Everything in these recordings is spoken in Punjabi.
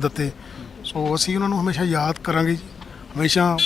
ਦਿੱਤੇ। ਸੋ ਅਸੀਂ ਉਹਨਾਂ ਨੂੰ ਹਮੇਸ਼ਾ ਯਾਦ ਕਰਾਂਗੇ ਜੀ। ਹਮੇਸ਼ਾ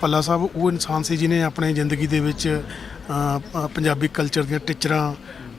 ਭੱਲਾ ਸਾਹਿਬ ਉਹ ਇਨਸਾਨ ਸੀ ਜਿਨੇ ਆਪਣੇ ਜ਼ਿੰਦਗੀ ਦੇ ਵਿੱਚ ਅ, ਪੰਜਾਬੀ ਕਲਚਰ ਦੀਆਂ ਟੀਚਰਾਂ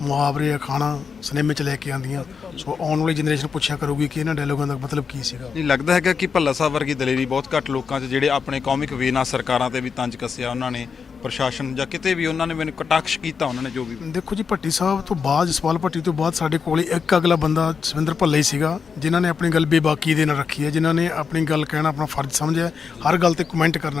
ਮੁਹਾਵਰੇ ਅਖਾਣਾ ਸਿਨੇਮੇ ਚ ਲੈ ਕੇ ਆਂਦੀਆਂ ਸੋ ਆਉਣ ਵਾਲੀ ਜਨਰੇਸ਼ਨ ਪੁੱਛਿਆ ਕਰੂਗੀ ਕਿ ਇਹਨਾਂ ਡਾਇਲੋਗਾਂ ਦਾ ਮਤਲਬ ਕੀ ਸੀਗਾ। ਨਹੀਂ ਲੱਗਦਾ ਹੈਗਾ ਕਿ ਭੱਲਾ ਸਾਹਿਬ ਵਰਗੀ ਦਲੇਰੀ ਬਹੁਤ ਘੱਟ ਲੋਕਾਂ 'ਚ ਜਿਹੜੇ ਆਪਣੇ ਕੌਮਿਕ ਵੇ ਨਾਲ ਸਰਕਾਰਾਂ ਤੇ ਵੀ ਤੰਜ ਕੱਸਿਆ ਉਹਨਾਂ ਨੇ। ਪ੍ਰਸ਼ਾਸਨ ਜਾਂ ਕਿਤੇ ਵੀ ਉਹਨਾਂ ਨੇ ਮੈਨੂੰ ਕਟਾਕਸ਼ ਕੀਤਾ ਉਹਨਾਂ ਨੇ ਜੋ ਵੀ ਦੇਖੋ ਜੀ ਭੱਟੀ ਸਾਹਿਬ ਤੋਂ ਬਾਅਦ ਜਸਪਾਲ ਭੱਟੀ ਤੋਂ ਬਾਅਦ ਸਾਡੇ ਕੋਲੇ ਇੱਕ ਅਗਲਾ ਬੰਦਾ ਸਵਿੰਦਰ ਭੱਲਾ ਹੀ ਸੀਗਾ ਜਿਨ੍ਹਾਂ ਨੇ ਆਪਣੀ ਗੱਲ ਬੇਬਾਕੀ ਦੇ ਨਾਲ ਰੱਖੀ ਹੈ ਜਿਨ੍ਹਾਂ ਨੇ ਆਪਣੀ ਗੱਲ ਕਹਿਣਾ ਆਪਣਾ ਫਰਜ਼ ਸਮਝਿਆ ਹਰ ਗੱਲ ਤੇ ਕਮੈਂਟ ਕਰਨਾ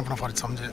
ਆਪਣਾ ਫਰਜ਼ ਸਮਝਿਆ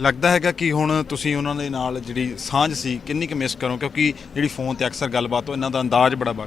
ਲੱਗਦਾ ਹੈਗਾ ਕਿ ਹੁਣ ਤੁਸੀਂ ਉਹਨਾਂ ਦੇ ਨਾਲ ਜਿਹੜੀ ਸਾਂਝ ਸੀ ਕਿੰਨੀ ਕੁ ਮਿਸ ਕਰੋ ਕਿਉਂਕਿ ਜਿਹੜੀ ਫੋਨ ਤੇ ਅਕਸਰ ਗੱਲਬਾਤ ਹੋ ਇਹਨਾਂ ਦਾ ਅੰਦਾਜ਼ ਬੜਾ ਬਾ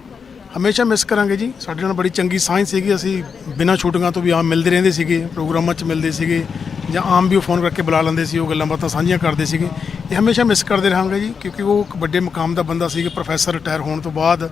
ਹਮੇਸ਼ਾ ਮਿਸ ਕਰਾਂਗੇ ਜੀ ਸਾਡੇ ਨਾਲ ਬੜੀ ਚੰਗੀ ਸਾਂਝ ਸੀਗੀ ਅਸੀਂ ਬਿਨਾਂ ਛੁੱਟੀਆਂ ਤੋਂ ਵੀ ਆਮ ਮਿਲਦੇ ਰਹਿੰਦੇ ਸੀਗੇ ਪ੍ਰੋਗਰਾਮਾਂ 'ਚ ਮਿਲਦੇ ਸੀਗੇ ਜਾਂ ਆਮ ਵੀ ਉਹ ਫੋਨ ਕਰਕੇ ਬੁਲਾ ਲੈਂਦੇ ਸੀ, ਉਹ ਗੱਲਾਂ ਬਾਤਾਂ ਸਾਂਝੀਆਂ ਕਰਦੇ ਸੀਗੇ। ਇਹ ਹਮੇਸ਼ਾ ਮਿਸ ਕਰਦੇ ਰਹਾਂਗੇ ਜੀ, ਕਿਉਂਕਿ ਉਹ ਇੱਕ ਵੱਡੇ ਮੁਕਾਮ ਦਾ ਬੰਦਾ ਸੀ ਪ੍ਰੋਫੈਸਰ ਰਿਟਾਇਰ ਹੋਣ ਤੋਂ ਬਾਅਦ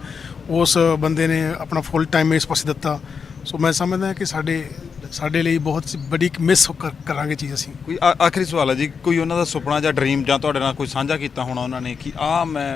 ਉਸ ਬੰਦੇ ਨੇ ਆਪਣਾ ਫੁੱਲ ਟਾਈਮ ਇਸ ਪਾਸੇ ਦਿੱਤਾ। ਸੋ ਮੈਂ ਸਮਝਦਾ ਕਿ ਸਾਡੇ ਸਾਡੇ ਲਈ ਬਹੁਤ ਬੜੀ ਮਿਸ ਕਰਾਂਗੇ ਚੀਜ਼ ਅਸੀਂ। ਕੋਈ ਆਖਰੀ ਸਵਾਲ ਹੈ ਜੀ, ਕੋਈ ਉਹਨਾਂ ਦਾ ਸੁਪਨਾ ਜਾਂ ਡ੍ਰੀਮ ਜਾਂ ਤੁਹਾਡੇ ਨਾਲ ਕੋਈ ਸਾਂਝਾ ਕੀਤਾ ਹੋਣਾ ਉਹਨਾਂ ਨੇ ਕਿ ਆ ਮੈਂ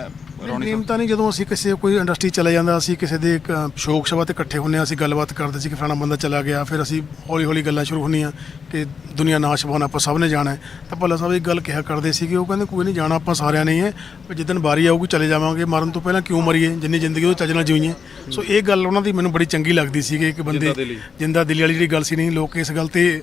ਰੌਣੀ ਡ੍ਰੀਮ ਤਾਂ ਨਹੀਂ ਜਦੋਂ ਅਸੀਂ ਕਿਸੇ ਕੋਈ ਇੰਡਸਟਰੀ ਚਲੇ ਜਾਂਦਾ ਅਸੀਂ ਕਿਸੇ ਦੇ ਇੱਕ, ਅ, ਸ਼ੌਕ ਸਭਾ ਤੇ ਇਕੱਠੇ ਹੁੰਨੇ ਹਾਂ ਅਸੀਂ ਗੱਲਬਾਤ ਕਰਦੇ ਸੀ ਕਿ ਫਲਾਣਾ ਬੰਦਾ ਚਲਾ ਗਿਆ ਫਿਰ ਅਸੀਂ ਹੌਲੀ ਹੌਲੀ ਗੱਲਾਂ ਸ਼ੁਰੂ ਹੁੰਦੀਆਂ ਕਿ ਦੁਨੀਆ ਨਾਸ਼ ਹੋਣਾ ਆਪਾਂ ਸਭ ਨੇ ਜਾਣਾ ਹੈ। ਤਾਂ ਭੱਲਾ ਸਾਹਿਬ ਇੱਕ ਗੱਲ ਕਿਹਾ ਕਰਦੇ ਸੀ ਕਿ ਉਹ ਕਹਿੰਦੇ ਕੋਈ ਨਹੀਂ ਜਾਣਾ ਆਪਾਂ ਸਾਰਿਆਂ ਨੇ ਹੀ ਹੈ ਪਰ ਜਿੱਦਣ ਵਾਰੀ ਆਊਗੀ ਚਲੇ ਜਾਵਾਂਗੇ। ਮਰਨ ਤੋਂ ਪਹਿਲਾਂ ਕਿਉਂ ਮਰੀਏ? ਜਿੰਨੀ ਜ਼ਿੰਦਗੀ ਉਹ ਚੱਜ ਨਾਲ ਜਿਉਈਏ ਸੋ ਇਹ ਗੱਲ ਉਹਨਾਂ ਦੀ ਮੈਨੂੰ ਬੜੀ ਚੰਗੀ ਲੱਗਦੀ ਸੀ ਕਿ ਬੰਦੇ ਜਿੰਦਾ ਦਿਲੀ। ਜਿੰਦਾ ਦਿਲੀ ਵਾਲੀ ਜਿਹੜੀ ਗੱਲ ਸੀ ਨਹੀਂ ਲੋਕ ਇਸ ਗੱਲ ਤੇ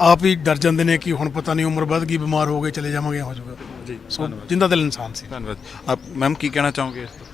ਆਪ ਹੀ ਡਰ ਜਾਂਦੇ ਨੇ ਕਿ ਹੁਣ ਪਤਾ ਨਹੀਂ ਉਮਰ ਵੱਧ ਗਈ ਬਿਮਾਰ ਹੋ ਗਏ ਚਲੇ ਜਾਵਾਂਗੇ ਹੋ ਜਾਊਗਾ। ਜੀ ਸੋ ਜਿੰਦਾ ਦਿਲ ਇਨਸਾਨ ਸੀ। ਧੰਨਵਾਦ। ਆਪ ਮੈਮ ਕੀ ਕਹਿਣਾ ਚਾਹੋਗੇ ਇਸ ਤੋਂ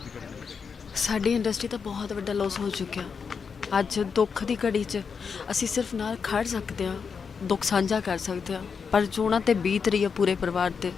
ਸਾਡੀ ਇੰਡਸਟਰੀ ਤਾਂ ਬਹੁਤ ਵੱਡਾ ਲਾਸ ਹੋ ਚੁੱਕਿਆ। ਅੱਜ ਦੁੱਖ ਦੀ ਘੜੀ 'ਚ ਅਸੀਂ ਸਿਰਫ ਨਾਲ ਖੜ ਸਕਦੇ ਹਾਂ ਦੁੱਖ ਸਾਂਝਾ ਕਰ ਸਕਦੇ ਹਾਂ ਪਰ ਜੋ ਉਹਨਾਂ ਤੇ ਬੀਤ ਰਹੀ ਹੈ ਪੂਰੇ ਪਰਿਵਾਰ ਤੇ।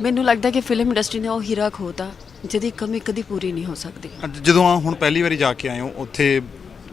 ਮੈਨੂੰ ਲੱਗਦਾ ਕਿ ਫਿਲਮ ਇੰਡਸਟਰੀ ਨੇ ਉਹ ਹੀਰਾ ਖੋਤਾ ਜਿਹਦੀ ਕਮੀ ਕਦੀ ਪੂਰੀ ਨਹੀਂ ਹੋ ਸਕਦੀ। ਅੱਜ ਜਦੋਂ ਆ ਹੁਣ ਪਹਿਲੀ ਵਾਰੀ ਜਾ ਕੇ ਆਏ ਹੋ ਉੱਥੇ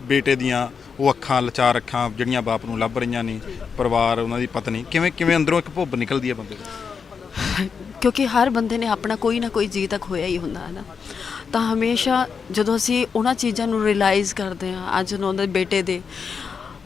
ਬੇਟੇ ਦੀਆਂ ਉਹ ਅੱਖਾਂ ਲਚਾਰ ਅੱਖਾਂ ਜਿਹੜੀਆਂ ਬਾਪ ਨੂੰ ਲੱਭ ਰਹੀਆਂ ਨੇ ਪਰਿਵਾਰ ਉਹਨਾਂ ਦੀ ਪਤਨੀ ਕਿਵੇਂ ਕਿਵੇਂ ਅੰਦਰੋਂ ਇੱਕ ਭੁੱਬ ਨਿਕਲਦੀ ਹੈ ਬੰਦੇ ਦੀ? ਕਿਉਂਕਿ ਹਰ ਬੰਦੇ ਨੇ ਆਪਣਾ ਕੋਈ ਨਾ ਕੋਈ ਜੀ ਤੱਕ ਹੋਇਆ ਹੀ ਹੁੰਦਾ ਹੈ ਨਾ। ਤਾਂ ਹਮੇਸ਼ਾ ਜਦੋਂ ਅਸੀਂ ਉਹਨਾਂ ਚੀਜ਼ਾਂ ਨੂੰ ਰਿਅਲਾਈਜ਼ ਕਰਦੇ ਹਾਂ ਅੱਜ ਉਹਨਾਂ ਦੇ ਬੇਟੇ ਦੇ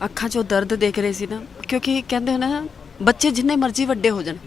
ਅੱਖਾਂ 'ਚੋਂ ਦਰਦ ਦੇਖ ਰਹੇ ਸੀ ਨਾ ਕਿਉਂਕਿ ਕਹਿੰਦੇ ਹੋ ਨਾ ਬੱਚੇ ਜਿੰਨੇ ਮਰਜ਼ੀ ਵੱਡੇ ਹੋ ਜਾਣ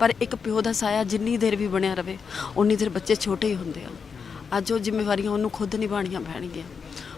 ਪਰ ਇੱਕ ਪਿਓ ਦਾ ਸਾਇਆ ਜਿੰਨੀ ਦੇਰ ਵੀ ਬਣਿਆ ਰਵੇ ਉਨੀ ਦੇਰ ਬੱਚੇ ਛੋਟੇ ਹੀ ਹੁੰਦੇ ਆ। ਅੱਜ ਉਹ ਜ਼ਿੰਮੇਵਾਰੀਆਂ ਉਹਨੂੰ ਖੁਦ ਨਿਭਾਉਣੀਆਂ ਪੈਣਗੀਆਂ।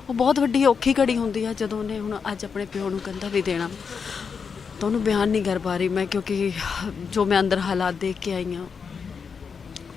ਉਹ ਬਹੁਤ ਵੱਡੀ ਔਖੀ ਘੜੀ ਹੁੰਦੀ ਆ ਜਦੋਂ ਉਹਨੇ ਹੁਣ ਅੱਜ ਆਪਣੇ ਪਿਓ ਨੂੰ ਕੰਧਾ ਵੀ ਦੇਣਾ। ਤਾਂ ਉਹਨੂੰ ਬਿਆਨ ਨਹੀਂ ਕਰ ਪਾ ਰਹੀ ਮੈਂ ਕਿਉਂਕਿ ਜੋ ਮੈਂ ਅੰਦਰ ਹਾਲਾਤ ਦੇਖ ਕੇ ਆਈ ਹਾਂ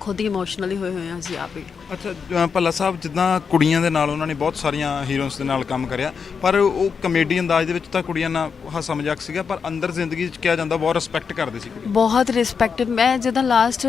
ਖੁਦ ਹੀ ਇਮੋਸ਼ਨਲੀ ਹੋਏ ਹੋਏ ਹਾਂ ਅਸੀਂ ਆਪ ਹੀ। ਅੱਛਾ ਭੱਲਾ ਸਾਹਿਬ ਜਿੱਦਾਂ ਕੁੜੀਆਂ ਦੇ ਨਾਲ ਉਹਨਾਂ ਨੇ ਬਹੁਤ ਸਾਰੀਆਂ ਹੀਰੋਇਨਸ ਦੇ ਨਾਲ ਕੰਮ ਕਰਿਆ ਪਰ ਉਹ ਕਮੇਡੀ ਅੰਦਾਜ਼ ਦੇ ਵਿੱਚ ਤਾਂ ਕੁੜੀਆਂ ਨਾਲ ਹਾਸਾ ਮਜ਼ਾਕ ਸੀਗਾ ਪਰ ਅੰਦਰ ਜ਼ਿੰਦਗੀ 'ਚ ਕਿਹਾ ਜਾਂਦਾ ਬਹੁਤ ਰਿਸਪੈਕਟ ਕਰਦੇ ਸੀ ਕੁੜੀ ਬਹੁਤ ਰਿਸਪੈਕਟ ਮੈਂ ਜਦੋਂ ਲਾਸਟ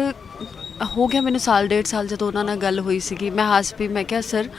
ਹੋ ਗਿਆ ਮੈਨੂੰ ਸਾਲ ਡੇਢ ਸਾਲ ਜਦੋਂ ਉਹਨਾਂ ਨਾਲ ਗੱਲ ਹੋਈ ਸੀਗੀ ਮੈਂ ਹੱਸ ਪਈ ਮੈਂ ਕਿਹਾ ਸਰ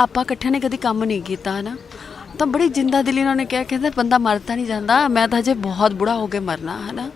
ਆਪਾਂ ਇਕੱਠਿਆਂ ਨੇ ਕਦੀ ਕੰਮ ਨਹੀਂ ਕੀਤਾ ਹੈ ਨਾ ਤਾਂ ਬੜੀ ਜਿੰਦਾ ਦਿਲੀ ਉਹਨਾਂ ਨੇ ਕਿਹਾ, ਕਹਿੰਦੇ ਬੰਦਾ ਮਰਦਾ ਨਹੀਂ ਜਾਂਦਾ, ਮੈਂ ਤਾਂ ਹਜੇ ਬਹੁਤ ਬੁੜਾ ਹੋ ਕੇ ਮਰਨਾ ਹੈ ਨਾ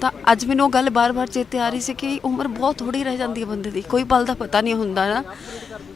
ਤਾਂ ਅੱਜ ਮੈਨੂੰ ਉਹ ਗੱਲ ਬਾਰ-ਬਾਰ ਚੇਤੇ ਆ ਰਹੀ ਸੀ ਕਿ ਉਮਰ ਬਹੁਤ ਥੋੜੀ ਰਹਿ ਜਾਂਦੀ ਹੈ ਬੰਦੇ ਦੀ, ਕੋਈ ਪਲ ਦਾ ਪਤਾ ਨਹੀਂ ਹੁੰਦਾ ਨਾ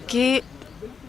ਕਿ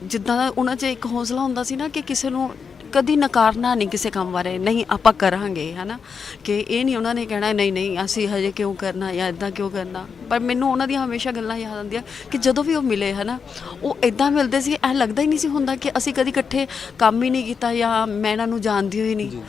ਜਿੱਦਾਂ ਦਾ ਉਹਨਾਂ 'ਚ ਇੱਕ ਹੌਸਲਾ ਹੁੰਦਾ ਸੀ ਨਾ ਕਿ ਕਿਸੇ ਨੂੰ ਕਦੀ ਨਕਾਰਨਾ ਨਹੀਂ ਕਿਸੇ ਕੰਮ ਬਾਰੇ ਨਹੀਂ ਆਪਾਂ ਕਰਾਂਗੇ ਹਨਾ? ਕਿ ਇਹ ਨਹੀਂ ਉਹਨਾਂ ਨੇ ਕਹਿਣਾ ਨਹੀਂ ਨਹੀਂ ਅਸੀਂ ਹਜੇ ਕਿਉਂ ਕਰਨਾ ਜਾਂ ਇਦਾਂ ਕਿਉਂ ਕਰਨਾ? ਪਰ ਮੈਨੂੰ ਉਹਨਾਂ ਦੀਆਂ ਹਮੇਸ਼ਾ ਗੱਲਾਂ ਯਾਦ ਆਉਂਦੀਆਂ ਕਿ ਜਦੋਂ ਵੀ ਉਹ ਮਿਲੇ ਹਨਾ ਉਹ ਇਦਾਂ ਮਿਲਦੇ ਸੀ ਐ ਲੱਗਦਾ ਹੀ ਨਹੀਂ ਸੀ ਹੁੰਦਾ ਕਿ ਅਸੀਂ ਕਦੀ ਇਕੱਠੇ ਕੰਮ ਹੀ ਨਹੀਂ ਕੀਤਾ ਜਾਂ ਮੈਂ ਇਹਨਾਂ ਨੂੰ ਜਾਣਦੀ ਹੋਈ ਨਹੀਂ।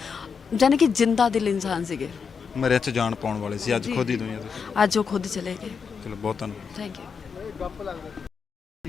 ਜਾਨੀ ਕਿ ਜਿੰਦਾ ਦਿਲ ਇਨਸਾਨ ਸੀਗੇ। ਮਰਿਆ 'ਚ ਜਾਨ ਪਾਉਣ ਵਾਲੇ ਸੀ ਅੱਜ ਖੁਦ ਹੀ। ਦੁਨੀਆ ਤੋਂ। ਅੱਜ ਉਹ ਖੁਦ ਚਲੇ ਗਏ। ਚਲੋ ਬਹੁਤ ਧੰਨਵਾਦ। ਥੈਂਕ ਯੂ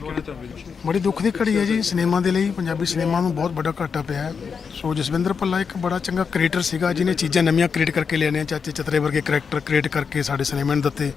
ਕਹਿਣਾ ਚਾਹੋਗੇ ਜੀ ਬੜੀ ਦੁੱਖ ਦੀ ਘੜੀ ਹੈ ਜੀ ਸਿਨੇਮਾ ਦੇ ਲਈ ਪੰਜਾਬੀ ਸਿਨੇਮਾ ਨੂੰ ਬਹੁਤ ਵੱਡਾ ਘਾਟਾ ਪਿਆ ਹੈ। ਸੋ ਜਸਵਿੰਦਰ ਭੱਲਾ ਇੱਕ ਬੜਾ ਚੰਗਾ ਕ੍ਰੀਏਟਰ ਸੀਗਾ ਜਿਹਨੇ ਚੀਜ਼ਾਂ ਨਵੀਆਂ ਕ੍ਰੀਏਟ ਕਰਕੇ ਲਿਆਉਣੀਆਂ ਚਾਚੇ ਚਤਰੇ ਵਰਗੇ ਕਰੈਕਟਰ ਕ੍ਰੀਏਟ ਕਰਕੇ ਸਾਡੇ ਸਿਨੇਮਾ ਨੂੰ ਦਿੱਤੇ।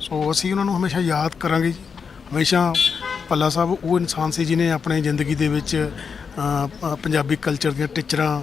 ਸੋ ਅਸੀਂ ਉਹਨਾਂ ਨੂੰ ਹਮੇਸ਼ਾ ਯਾਦ ਕਰਾਂਗੇ ਜੀ। ਹਮੇਸ਼ਾ ਭੱਲਾ ਸਾਹਿਬ ਉਹ ਇਨਸਾਨ ਸੀ ਜਿਹਨੇ ਆਪਣੀ ਜ਼ਿੰਦਗੀ ਦੇ ਵਿੱਚ ਅ, ਪ- ਪੰਜਾਬੀ ਕਲਚਰ ਦੀਆਂ ਟੀਚਰਾਂ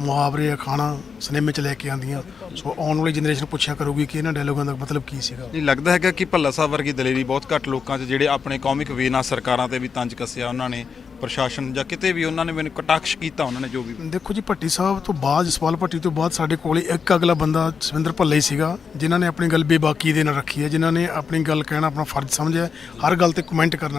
ਮੁਹਾਵਰੇ ਅਖਾਣਾ ਸਿਨੇਮੇ 'ਚ ਲੈ ਕੇ ਆਂਦੀਆਂ ਸੋ ਆਉਣ ਵਾਲੀ ਜਨਰੇਸ਼ਨ ਪੁੱਛਿਆ ਕਰੂਗੀ ਕਿ ਇਹਨਾਂ ਡਾਇਲੋਗਾਂ ਦਾ ਮਤਲਬ ਕੀ ਸੀਗਾ। ਨਹੀਂ ਲੱਗਦਾ ਹੈਗਾ ਕਿ ਭੱਲਾ ਸਾਹਿਬ ਵਰਗੀ ਦਲੇਰੀ ਬਹੁਤ ਘੱਟ ਲੋਕਾਂ 'ਚ ਜਿਹੜੇ ਆਪਣੇ ਕੌਮਿਕ ਵੇ ਨਾਲ ਸਰਕਾਰਾਂ ਤੇ ਵੀ ਤੰਜ ਕੱਸਿਆ ਉਹਨਾਂ ਨੇ ਪ੍ਰਸ਼ਾਸਨ ਜਾਂ ਕਿਤੇ ਵੀ ਉਹਨਾਂ ਨੇ ਮੈਨੂੰ ਕਟਾਕਸ਼ ਕੀਤਾ ਉਹਨਾਂ ਨੇ ਜੋ ਵੀ। ਦੇਖੋ ਜੀ ਭੱਟੀ ਸਾਹਿਬ ਤੋਂ ਬਾਅਦ ਜਸਪਾਲ ਭੱਟੀ ਤੋਂ ਬਾਅਦ ਸਾਡੇ ਕੋਲੇ ਇੱਕ ਅਗਲਾ ਬੰਦਾ ਸਵਿੰਦਰ ਭੱਲਾ ਹੀ ਸੀਗਾ ਜਿਨ੍ਹਾਂ ਨੇ ਆਪਣੀ ਗੱਲ ਬੇਬਾਕੀ ਦੇ ਨਾਲ ਰੱਖੀ ਹੈ ਜਿਨ੍ਹਾਂ ਨੇ ਆਪਣੀ ਗੱਲ ਕਹਿਣਾ ਆਪਣਾ ਫਰਜ਼ ਸਮਝਿਆ ਹਰ ਗੱਲ ਤੇ ਕਮੈਂਟ ਕਰਨਾ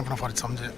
ਆਪਣਾ ਫਰਜ਼ ਸਮਝਿਆ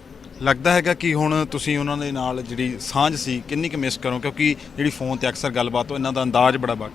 ਲੱਗਦਾ ਹੈਗਾ ਕਿ ਹੁਣ ਤੁਸੀਂ ਉਹਨਾਂ ਦੇ ਨਾਲ ਜਿਹੜੀ ਸਾਂਝ ਸੀ, ਕਿੰਨੀ ਕੁ ਮਿਸ ਕਰੋ ਕਿਉਂਕਿ ਜਿਹੜੀ ਫੋਨ ਤੇ ਅਕਸਰ ਗੱਲਬਾਤ ਹੋ, ਇਹਨਾਂ ਦਾ ਅੰਦਾਜ਼ ਬੜਾ ਬਾ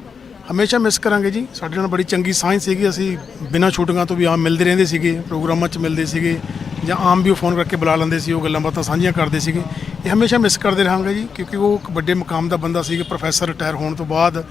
ਹਮੇਸ਼ਾ ਮਿਸ ਕਰਾਂਗੇ ਜੀ। ਸਾਡੇ ਨਾਲ ਬੜੀ ਚੰਗੀ ਸਾਂਝ ਸੀਗੀ। ਅਸੀਂ ਬਿਨਾਂ ਛੁੱਟੀਆਂ ਤੋਂ ਵੀ ਆਮ ਮਿਲਦੇ ਰਹਿੰਦੇ ਸੀਗੇ, ਪ੍ਰੋਗਰਾਮਾਂ 'ਚ ਮਿਲਦੇ ਸੀਗੇ ਜਾਂ ਆਮ ਵੀ ਉਹ ਫੋਨ ਕਰਕੇ ਬੁਲਾ ਲੈਂਦੇ ਸੀ, ਉਹ ਗੱਲਾਂ ਬਾਤਾਂ ਸਾਂਝੀਆਂ ਕਰਦੇ ਸੀਗੇ। ਇਹ ਹਮੇਸ਼ਾ ਮਿਸ ਕਰਦੇ ਰਹਾਂਗੇ ਜੀ, ਕਿਉਂਕਿ ਉਹ ਇੱਕ ਵੱਡੇ ਮੁਕਾਮ ਦਾ ਬੰਦਾ ਸੀਗਾ। ਪ੍ਰੋਫੈਸਰ ਰਿਟਾਇਰ ਹੋਣ ਤੋਂ ਬਾਅਦ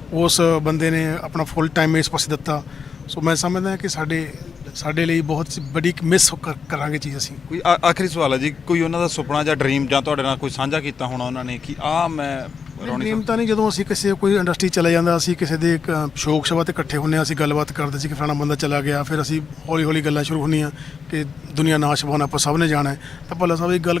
ਉਸ ਬੰਦੇ ਨੇ ਆਪਣਾ ਫੁੱਲ ਟਾਈਮ ਇਸ ਪਾਸੇ ਦਿੱਤਾ। ਸੋ ਮੈਂ ਸਮਝਦਾ ਕਿ ਸਾਡੇ ਸਾਡੇ ਲਈ ਬਹੁਤ ਵੱਡੀ ਮਿਸ ਕਰਾਂਗੇ ਚੀਜ਼ ਅਸੀਂ। ਕੋਈ ਆ- ਆਖਰੀ ਸਵਾਲ ਹੈ ਜੀ, ਕੋਈ ਉਹਨਾਂ ਦਾ ਸੁਪਨਾ ਜਾਂ ਡ੍ਰੀਮ ਜਾਂ ਤੁਹਾਡੇ ਨਾਲ ਕੋਈ ਸਾਂਝਾ ਕੀਤਾ ਹੋਣਾ ਉਹਨਾਂ ਨੇ ਕਿ ਆ ਮੈਂ ਰੌਣੀ ਤਾਂ ਨਹੀਂ ਜਦੋਂ ਅਸੀਂ ਕਿਸੇ ਕੋਈ ਇੰਡਸਟਰੀ ਚਲੇ ਜਾਂਦਾ ਅਸੀਂ ਕਿਸੇ ਦੇ ਇੱਕ, ਸ਼ੌਕ ਸਭਾ ਤੇ ਇਕੱਠੇ ਹੁੰਨੇ ਅਸੀਂ ਗੱਲਬਾਤ ਕਰਦੇ ਸੀ ਕਿ ਫਲਾਣਾ ਬੰਦਾ ਚਲਾ ਗਿਆ ਫਿਰ ਅਸੀਂ ਹੌਲੀ ਹੌਲੀ ਗੱਲਾਂ ਸ਼ੁਰੂ ਹੁੰਦੀਆਂ ਕਿ ਦੁਨੀਆ ਨਾਸ਼ ਪਾਉਣ ਆਪਾਂ ਸਭ ਨੇ ਜਾਣਾ ਹੈ। ਤਾਂ ਭੱਲਾ ਸਾਹਿਬ ਇੱਕ ਗੱਲ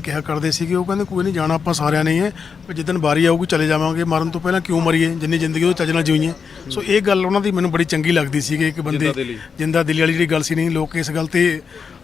ਕਿਹਾ ਕਰਦੇ ਸੀ ਕਿ ਉਹ ਕਹਿੰਦੇ ਕੋਈ ਨਹੀਂ ਜਾਣਾ ਆਪਾਂ ਸਾਰਿਆਂ ਨੇ ਹੀ ਹੈ ਪਰ ਜਿੱਦਣ ਵਾਰੀ ਆਊਗੀ ਚਲੇ ਜਾਵਾਂਗੇ ਮਰਨ ਤੋਂ ਪਹਿਲਾਂ ਕਿਉਂ ਮਰੀਏ? ਜਿੰਨੀ ਜ਼ਿੰਦਗੀ ਉਹ ਚੱਜ ਨਾਲ ਜੀਈਏ ਸੋ ਇਹ ਗੱਲ ਉਹਨਾਂ ਦੀ ਮੈਨੂੰ ਬੜੀ ਚੰਗੀ ਲੱਗਦੀ ਸੀ ਕਿ ਇੱਕ ਬੰਦੇ। ਜਿੰਦਾ ਦਿਲੀ ਵਾਲੀ ਜਿਹੜੀ ਗੱਲ ਸੀ ਨਹੀਂ ਲੋਕ ਇਸ ਗੱਲ ਤੇ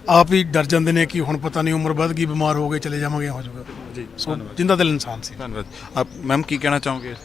ਆਪ ਹੀ ਡਰ ਜਾਂਦੇ ਨੇ ਕਿ ਹੁਣ ਪਤਾ ਨਹੀਂ ਉਮਰ ਵੱਧ ਗਈ ਬਿਮਾਰ ਹੋ ਗਏ ਚਲੇ ਜਾਵਾਂਗੇ ਹੋ ਜਾਊਗਾ ਜੀ ਸੋ ਜਿੰਦਾ ਦਿਲ ਇਨਸਾਨ ਸੀ। ਧੰਨਵਾਦ। ਆਪ ਮੈਮ ਕੀ ਕਹਿਣਾ ਚਾਹੋਗੇ ਇਸ?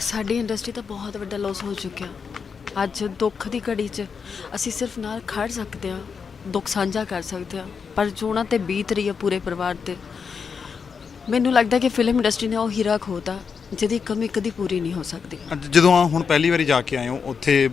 ਸਾਡੀ ਇੰਡਸਟਰੀ ਤਾਂ ਬਹੁਤ ਵੱਡਾ ਲਾਸ ਹੋ ਚੁੱਕਿਆ। ਅੱਜ ਦੁੱਖ ਦੀ ਘੜੀ 'ਚ ਅਸੀਂ ਸਿਰਫ ਨਾਲ ਖੜ ਸਕਦੇ ਹਾਂ ਦੁੱਖ ਸਾਂਝਾ ਕਰ ਸਕਦੇ ਹਾਂ ਪਰ ਜੋ ਉਹਨਾਂ ਤੇ ਬੀਤ ਰਹੀ ਹੈ ਪੂਰੇ ਪਰਿਵਾਰ ਤੇ। ਮੈਨੂੰ ਲੱਗਦਾ ਕਿ ਫਿਲਮ ਇੰਡਸਟਰੀ ਨੇ ਉਹ ਹੀਰਾ ਖੋਤਾ ਜਿਹਦੀ ਕਮੀ ਕਦੀ ਪੂਰੀ ਨਹੀਂ ਹੋ ਸਕਦੀ। ਅੱਜ ਜਦੋਂ ਆ ਹੁਣ ਪਹਿਲੀ ਵਾਰੀ ਜਾ ਕੇ ਆਏ ਹੋ ਉੱਥੇ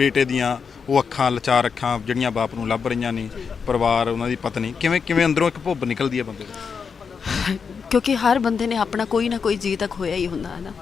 ਬੇਟੇ ਦੀਆਂ ਉਹ ਅੱਖਾਂ ਲਚਾਰ ਅੱਖਾਂ ਜਿਹੜੀਆਂ ਬਾਪ ਨੂੰ ਲੱਭ ਰਹੀਆਂ ਨੇ ਪਰਿਵਾਰ ਉਹਨਾਂ ਦੀ ਪਤਨੀ ਕਿਵੇਂ ਕਿਵੇਂ ਅੰਦਰੋਂ ਇੱਕ ਭੁੱਬ ਨਿਕਲਦੀ ਹੈ ਬੰਦੇ ਦੀ? ਕਿਉਂਕਿ ਹਰ ਬੰਦੇ ਨੇ ਆਪਣਾ ਕੋਈ ਨਾ ਕੋਈ ਜੀ ਤੱਕ ਹੋਇਆ ਹੀ ਹੁੰਦਾ ਹੈ ਨਾ?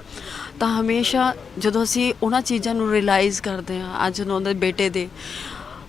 ਤਾਂ ਹਮੇਸ਼ਾ ਜਦੋਂ ਅਸੀਂ ਉਹਨਾਂ ਚੀਜ਼ਾਂ ਨੂੰ ਰਿਅਲਾਈਜ਼ ਕਰਦੇ ਹਾਂ ਅੱਜ ਉਹਨਾਂ ਦੇ ਬੇਟੇ ਦੇ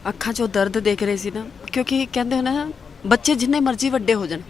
ਅੱਖਾਂ 'ਚੋਂ ਦਰਦ ਦੇਖ ਰਹੇ ਸੀ ਨਾ ਕਿਉਂਕਿ ਕਹਿੰਦੇ ਹੋ ਨਾ ਬੱਚੇ ਜਿੰਨੇ ਮਰਜ਼ੀ ਵੱਡੇ ਹੋ ਜਾਣ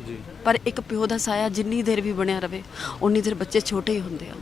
ਪਰ ਇੱਕ ਪਿਓ ਦਾ ਸਾਇਆ ਜਿੰਨੀ ਦੇਰ ਵੀ ਬਣਿਆ ਰਵੇ ਉਨੀ ਦੇਰ ਬੱਚੇ ਛੋਟੇ ਹੀ ਹੁੰਦੇ ਆ।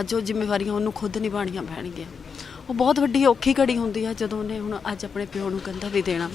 ਅੱਜ ਉਹ ਜ਼ਿੰਮੇਵਾਰੀਆਂ ਉਹਨੂੰ ਖੁਦ ਨਿਭਾਉਣੀਆਂ ਪੈਣਗੀਆਂ। ਉਹ ਬਹੁਤ ਵੱਡੀ ਔਖੀ ਘੜੀ ਹੁੰਦੀ ਆ ਜਦੋਂ ਉਹਨੇ ਹੁਣ ਅੱਜ ਆਪਣੇ ਪਿਓ ਨੂੰ ਕੰਧਾ ਵੀ ਦੇਣਾ।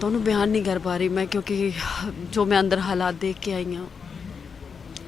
ਤਾਂ ਉਹਨੂੰ ਬਿਆਨ ਨਹੀਂ ਕਰ ਪਾ ਰਹੀ ਮੈਂ ਕਿਉਂਕਿ ਜੋ ਮੈਂ ਅੰਦਰ ਹਾਲਾਤ ਦੇਖ ਕੇ ਆਈ ਹਾਂ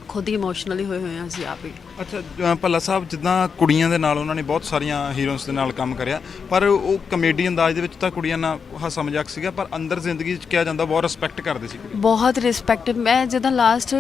ਖੁਦ ਹੀ ਇਮੋਸ਼ਨਲੀ ਹੋਏ ਹੋਏ ਹਾਂ ਅਸੀਂ ਆਪ ਹੀ। ਅੱਛਾ ਭੱਲਾ ਸਾਹਿਬ ਜਿੱਦਾਂ ਕੁੜੀਆਂ ਦੇ ਨਾਲ ਉਹਨਾਂ ਨੇ ਬਹੁਤ ਸਾਰੀਆਂ ਹੀਰੋਇਨਸ ਦੇ ਨਾਲ ਕੰਮ ਕਰਿਆ ਪਰ ਉਹ ਕਮੇਡੀ ਅੰਦਾਜ਼ ਦੇ ਵਿੱਚ ਤਾਂ ਕੁੜੀਆਂ ਨਾਲ ਹਾਸਾ ਮਜ਼ਾਕ ਸੀਗਾ ਪਰ ਅੰਦਰ ਜ਼ਿੰਦਗੀ 'ਚ ਕਿਹਾ ਜਾਂਦਾ ਬਹੁਤ ਰਿਸਪੈਕਟ ਕਰਦੇ ਸੀ ਬਹੁਤ ਰਿਸਪੈਕਟ ਮੈਂ ਜਦੋਂ ਲਾਸਟ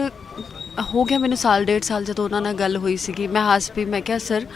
ਹੋ ਗਿਆ ਮੈਨੂੰ ਸਾਲ ਡੇਢ ਸਾਲ ਜਦੋਂ ਉਹਨਾਂ ਨਾਲ ਗੱਲ ਹੋਈ ਸੀਗੀ ਮੈਂ ਹੱਸ ਪਈ ਮੈਂ ਕਿਹਾ ਸਰ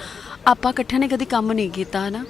ਆਪਾਂ ਇਕੱਠਿਆਂ ਨੇ ਕਦੀ ਕੰਮ ਨਹੀਂ ਕੀਤਾ, ਹਨਾ?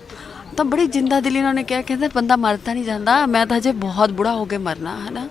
ਤਾਂ ਬੜੀ ਜਿੰਦਾ ਦਿਲੀ ਉਹਨਾਂ ਨੇ ਕਿਹਾ, ਕਹਿੰਦੇ ਬੰਦਾ ਮਰਦਾ ਨਹੀਂ ਜਾਂਦਾ, ਮੈਂ ਤਾਂ ਹਜੇ ਬਹੁਤ ਬੁੜਾ ਹੋ ਕੇ ਮਰਨਾ, ਹਨਾ?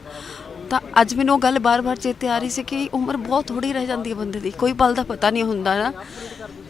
ਤਾਂ ਅੱਜ ਮੈਨੂੰ ਉਹ ਗੱਲ ਬਾਰ-ਬਾਰ ਚੇਤੇ ਆ ਰਹੀ ਸੀ ਕਿ ਉਮਰ ਬਹੁਤ ਥੋੜੀ ਰਹਿ ਜਾਂਦੀ ਹੈ ਬੰਦੇ ਦੀ, ਕੋਈ ਪਲ ਦਾ ਪਤਾ ਨਹੀਂ ਹੁੰਦਾ ਨਾ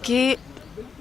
ਕਿ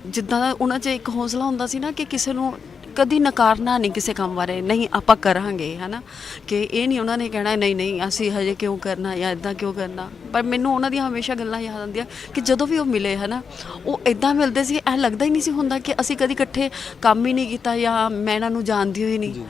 ਜਿੱਦਾਂ ਦਾ ਉਹਨਾਂ 'ਚ ਇੱਕ ਹੌਸਲਾ ਹੁੰਦਾ ਸੀ ਨਾ ਕਿ ਕਿਸੇ ਨੂੰ ਕਦੀ ਨਕਾਰਨਾ ਨਹੀਂ ਕਿਸੇ ਕੰਮ ਬਾਰੇ ਨਹੀਂ ਆਪਾਂ ਕਰਾਂਗੇ ਹਨਾ? ਕਿ ਇਹ ਨਹੀਂ ਉਹਨਾਂ ਨੇ ਕਹਿਣਾ ਨਹੀਂ ਨਹੀਂ ਅਸੀਂ ਹਜੇ ਕਿਉਂ ਕਰਨਾ ਜਾਂ ਇਦਾਂ ਕਿਉਂ ਕਰਨਾ? ਪਰ ਮੈਨੂੰ ਉਹਨਾਂ ਦੀਆਂ ਹਮੇਸ਼ਾ ਗੱਲਾਂ ਯਾਦ ਆਉਂਦੀਆਂ ਕਿ ਜਦੋਂ ਵੀ ਉਹ ਮਿਲੇ ਹਨਾ? ਉਹ ਇਦਾਂ ਮਿਲਦੇ ਸੀ ਐ ਲੱਗਦਾ ਹੀ ਨਹੀਂ ਸੀ ਹੁੰਦਾ ਕਿ ਅਸੀਂ ਕਦੀ ਇਕੱਠੇ ਕੰਮ ਹੀ ਨਹੀਂ ਕੀਤਾ ਜਾਂ ਮੈਂ ਇਹਨਾਂ ਨੂੰ ਜਾਣਦੀ ਹੋਈ ਨਹੀਂ।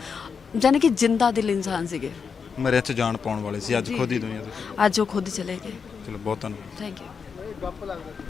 ਜਾਨੀ ਕਿ ਜਿੰਦਾ ਦਿਲ ਇਨਸਾਨ ਸੀਗੇ। ਮਰਿਆ 'ਚ ਜਾਨ ਪਾਉਣ ਵਾਲੇ ਸੀ ਅੱਜ ਖੁਦ ਹੀ ਦੁਨੀਆ ਤੋਂ ਅੱਜ ਉਹ ਖੁਦ ਚਲੇ ਗਏ। ਚਲੋ ਬਹੁਤ ਧੰਨਵਾਦ। ਥੈਂਕ ਯੂ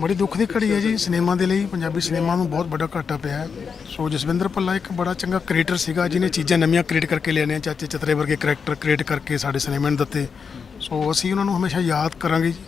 ਬੜੀ ਦੁੱਖ ਦੀ ਘੜੀ ਹੈ ਜੀ ਸਿਨੇਮਾ ਦੇ ਲਈ, ਪੰਜਾਬੀ ਸਿਨੇਮਾ ਨੂੰ ਬਹੁਤ ਵੱਡਾ ਘਾਟਾ ਪਿਆ ਹੈ। ਸੋ ਜਸਵਿੰਦਰ ਭੱਲਾ ਇੱਕ ਬੜਾ ਚੰਗਾ ਕ੍ਰੀਏਟਰ ਸੀਗਾ, ਜਿਹਨੇ ਚੀਜ਼ਾਂ ਨਵੀਆਂ ਕ੍ਰੀਏਟ ਕਰਕੇ ਲਿਆਣੇ ਚਾਚੇ ਚਤਰੇ ਵਰਗੇ ਕਰੈਕਟਰ ਕ੍ਰੀਏਟ ਕਰਕੇ ਸਾਡੇ ਸਿਨੇਮਾ ਨੂੰ ਦਿੱਤੇ। ਸੋ ਅਸੀਂ ਉਹਨਾਂ ਨੂੰ ਹਮੇਸ਼ਾ ਯਾਦ ਕਰਾਂਗੇ ਜੀ।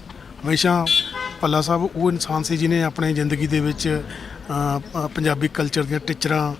ਹਮੇਸ਼ਾ ਭੱਲਾ ਸਾਹਿਬ ਉਹ ਇਨਸਾਨ ਸੀ ਜਿਹਨੇ ਆਪਣੀ ਜ਼ਿੰਦਗੀ ਦੇ ਵਿੱਚ ਪੰਜਾਬੀ ਕਲਚਰ ਦੀਆਂ ਟੀਚਰਾਂ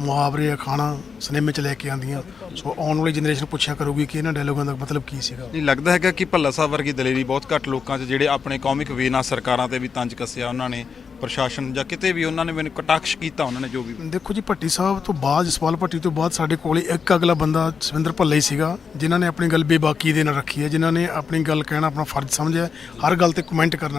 ਮੁਹਾਵਰੇ ਅਖਾਣਾ ਸਿਨੇਮੇ 'ਚ ਲੈ ਕੇ ਆਂਦੀਆਂ ਸੋ ਆਉਣ ਵਾਲੀ ਜਨਰੇਸ਼ਨ ਪੁੱਛਿਆ ਕਰੂਗੀ ਕਿ ਇਹਨਾਂ ਡਾਇਲੋਗਾਂ ਦਾ ਮਤਲਬ ਕੀ ਸੀਗਾ। ਨਹੀਂ ਲੱਗਦਾ ਹੈਗਾ ਕਿ ਭੱਲਾ ਸਾਹਿਬ ਵਰਗੀ ਦਲੇਰੀ ਬਹੁਤ ਘੱਟ ਲੋਕਾਂ 'ਚ ਜਿਹੜੇ ਆਪਣੇ ਕੌਮਿਕ ਵੇ ਨਾਲ ਸਰਕਾਰਾਂ ਤੇ ਵੀ ਤੰਜ ਕੱਸਿਆ ਉਹਨਾਂ ਨੇ ਪ੍ਰਸ਼ਾਸਨ ਜਾਂ ਕਿਤੇ ਵੀ ਉਹਨਾਂ ਨੇ ਮੈਨੂੰ ਕਟਾਕਸ਼ ਕੀਤਾ ਉਹਨਾਂ ਨੇ ਜੋ ਵੀ। ਦੇਖੋ ਜੀ ਭੱਟੀ ਸਾਹਿਬ ਤੋਂ ਬਾਅਦ ਜਸਪਾਲ ਭੱਟੀ ਤੋਂ ਬਾਅਦ ਸਾਡੇ ਕੋਲੇ ਇੱਕ ਅਗਲਾ ਬੰਦਾ ਸਵਿੰਦਰ ਭੱਲਾ ਹੀ ਸੀਗਾ ਜਿਨ੍ਹਾਂ ਨੇ ਆਪਣੀ ਗੱਲ ਬੇਬਾਕੀ ਦੇ ਨਾਲ ਰੱਖੀ ਹੈ ਜਿਨ੍ਹਾਂ ਨੇ ਆਪਣੀ ਗੱਲ ਕਹਿਣਾ ਆਪਣਾ ਫਰਜ਼ ਸਮਝਿਆ ਹਰ ਗੱਲ ਤੇ ਕਮੈਂਟ ਕਰਨਾ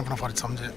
ਆਪਣਾ ਫਰਜ਼ ਸਮਝਿਆ।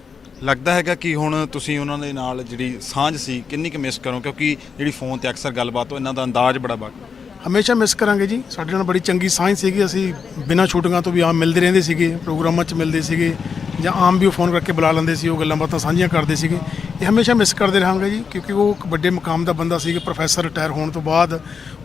ਲੱਗਦਾ ਹੈਗਾ ਕਿ ਹੁਣ ਤੁਸੀਂ ਉਹਨਾਂ ਦੇ ਨਾਲ ਜਿਹੜੀ ਸਾਂਝ ਸੀ, ਕਿੰਨੀ ਕੁ ਮਿਸ ਕਰੋ ਕਿਉਂਕਿ ਜਿਹੜੀ ਫੋਨ ਤੇ ਅਕਸਰ ਗੱਲਬਾਤ ਹੋ ਇਹਨਾਂ ਦਾ ਅੰਦਾਜ਼ ਬੜਾ ਬਾਕੀ ਹਮੇਸ਼ਾ ਮਿਸ ਕਰਾਂਗੇ ਜੀ। ਸਾਡੇ ਨਾਲ ਬੜੀ ਚੰਗੀ ਸਾਂਝ ਸੀਗੀ। ਅਸੀਂ ਬਿਨਾਂ ਛੁੱਟੀਆਂ ਤੋਂ ਵੀ ਆਮ ਮਿਲਦੇ ਰਹਿੰਦੇ ਸੀਗੇ, ਪ੍ਰੋਗਰਾਮਾਂ 'ਚ ਮਿਲਦੇ ਸੀਗੇ ਜਾਂ ਆਮ ਵੀ ਉਹ ਫੋਨ ਕਰਕੇ ਬੁਲਾ ਲੈਂਦੇ ਸੀ, ਉਹ ਗੱਲਾਂ ਬਾਤਾਂ ਸਾਂਝੀਆਂ ਕਰਦੇ ਸੀਗੇ। ਇਹ ਹਮੇਸ਼ਾ ਮਿਸ ਕਰਦੇ ਰਹਾਂਗੇ ਜੀ, ਕਿਉਂਕਿ ਉਹ ਇੱਕ ਵੱਡੇ ਮੁਕਾਮ ਦਾ ਬੰਦਾ ਸੀਗਾ। ਪ੍ਰੋਫੈਸਰ ਰਿਟਾਇਰ ਹੋਣ ਤੋਂ ਬਾਅਦ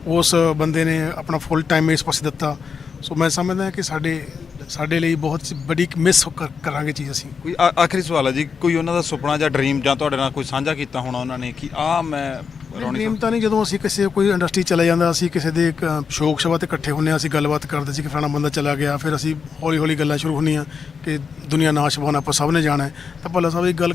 ਉਸ ਬੰਦੇ ਨੇ ਆਪਣਾ ਫੁੱਲ ਟਾਈਮ ਇਸ ਪਾਸੇ ਦਿੱਤਾ। ਸੋ ਮੈਂ ਸਮਝਦਾ ਕਿ ਸਾਡੇ ਸਾਡੇ ਲਈ ਬਹੁਤ ਬੜੀ ਮਿਸ ਕਰਾਂਗੇ ਚੀਜ਼ ਅਸੀਂ। ਕੋਈ ਆ- ਆਖਰੀ ਸਵਾਲ ਹੈ ਜੀ, ਕੋਈ ਉਹਨਾਂ ਦਾ ਸੁਪਨਾ ਜਾਂ ਡ੍ਰੀਮ ਜਾਂ ਤੁਹਾਡੇ ਨਾਲ ਕੋਈ ਸਾਂਝਾ ਕੀਤਾ ਹੋਣਾ ਉਹਨਾਂ ਨੇ ਕਿ ਆ ਮੈਂ ਰੌਣੀ ਡ੍ਰੀਮ ਤਾਂ ਨਹੀਂ ਜਦੋਂ ਅਸੀਂ ਕਿਸੇ ਕੋਈ ਇੰਡਸਟਰੀ ਚਲੇ ਜਾਂਦਾ ਅਸੀਂ ਕਿਸੇ ਦੇ ਇੱਕ, ਸ਼ੌਕ ਸਭਾ ਤੇ ਇਕੱਠੇ ਹੁੰਨੇ ਅਸੀਂ ਗੱਲਬਾਤ ਕਰਦੇ ਸੀ ਕਿ ਫਲਾਣਾ ਬੰਦਾ ਚਲਾ ਗਿਆ ਫਿਰ ਅਸੀਂ ਹੌਲੀ ਹੌਲੀ ਗੱਲਾਂ ਸ਼ੁਰੂ ਹੁੰਦੀਆਂ ਕਿ ਦੁਨੀਆ ਨਾਸ਼ ਪਾਉਣ ਆਪਾਂ ਸਭ ਨੇ ਜਾਣਾ ਹੈ। ਤਾਂ ਭੱਲਾ ਸਾਹਿਬ ਇੱਕ ਗੱਲ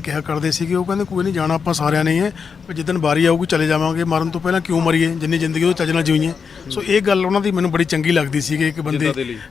ਕਿਹਾ ਕਰਦੇ ਸੀ ਕਿ ਉਹ ਕਹਿੰਦੇ ਕੋਈ ਨਹੀਂ ਜਾਣਾ ਆਪਾਂ ਸਾਰਿਆਂ ਨੇ ਹੀ ਹੈ ਪਰ ਜਿੱਦਣ ਵਾਰੀ ਆਊਗੀ ਚਲੇ ਜਾਵਾਂਗੇ ਮਰਨ ਤੋਂ ਪਹਿਲਾਂ ਕਿਉਂ ਮਰੀਏ? ਜਿੰਨੀ ਜ਼ਿੰਦਗੀ ਉਹ ਚੱਜ ਨਾਲ ਜੀਈਏ ਸੋ ਇਹ ਗੱਲ ਉਹਨਾਂ ਦੀ ਮੈਨੂੰ ਬੜੀ ਚੰਗੀ ਲੱਗਦੀ ਸੀ ਕਿ ਇੱਕ ਬੰਦੇ।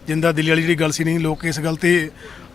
ਜਿੰਦਾ ਦਿਲੀ ਵਾਲੀ ਜਿਹੜੀ ਗੱਲ ਸੀ ਨਹੀਂ ਲੋਕ ਇਸ ਗੱਲ ਤੇ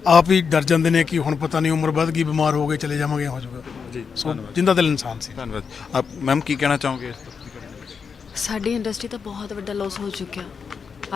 ਆਪ ਹੀ ਡਰ ਜਾਂਦੇ ਨੇ ਕਿ ਹੁਣ ਪਤਾ ਨਹੀਂ ਉਮਰ ਵੱਧ ਗਈ ਬਿਮਾਰ ਹੋ ਗਏ ਚਲੇ ਜਾਵਾਂਗੇ ਹੋ ਜਾਊਗਾ ਜੀ ਸੋ ਜਿੰਦਾ ਦਿਲ ਇਨਸਾਨ ਸੀ। ਧੰਨਵਾਦ ਆਪ ਮੈਮ ਕੀ ਕਹਿਣਾ ਚਾਹੋਗੇ ਇਸ? ਸਾਡੀ ਇੰਡਸਟਰੀ ਤਾਂ ਬਹੁਤ ਵੱਡਾ ਲਾਸ ਹੋ ਚੁੱਕਿਆ।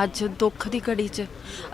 ਅੱਜ ਦੁੱਖ ਦੀ ਘੜੀ 'ਚ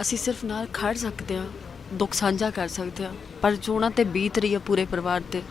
ਅਸੀਂ ਸਿਰਫ ਨਾਲ ਖੜ ਸਕਦੇ ਹਾਂ ਦੁੱਖ ਸਾਂਝਾ ਕਰ ਸਕਦੇ ਹਾਂ ਪਰ ਜੋ ਉਹਨਾਂ ਤੇ ਬੀਤ ਰਹੀ ਹੈ ਪੂਰੇ ਪਰਿਵਾਰ ਤੇ।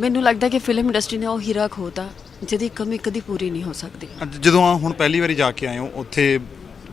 ਮੈਨੂੰ ਲੱਗਦਾ ਕਿ ਫਿਲਮ ਇੰਡਸਟਰੀ ਨੇ ਉਹ ਹੀਰਾ ਖੋਤਾ ਜਿਹਦੀ ਕਮੀ ਕਦੀ ਪੂਰੀ ਨਹੀਂ ਹੋ ਸਕਦੀ। ਅੱਜ ਜਦੋਂ ਆ ਹੁਣ ਪਹਿਲੀ ਵਾਰੀ ਜਾ ਕੇ ਆਏ ਹੋ ਉੱਥੇ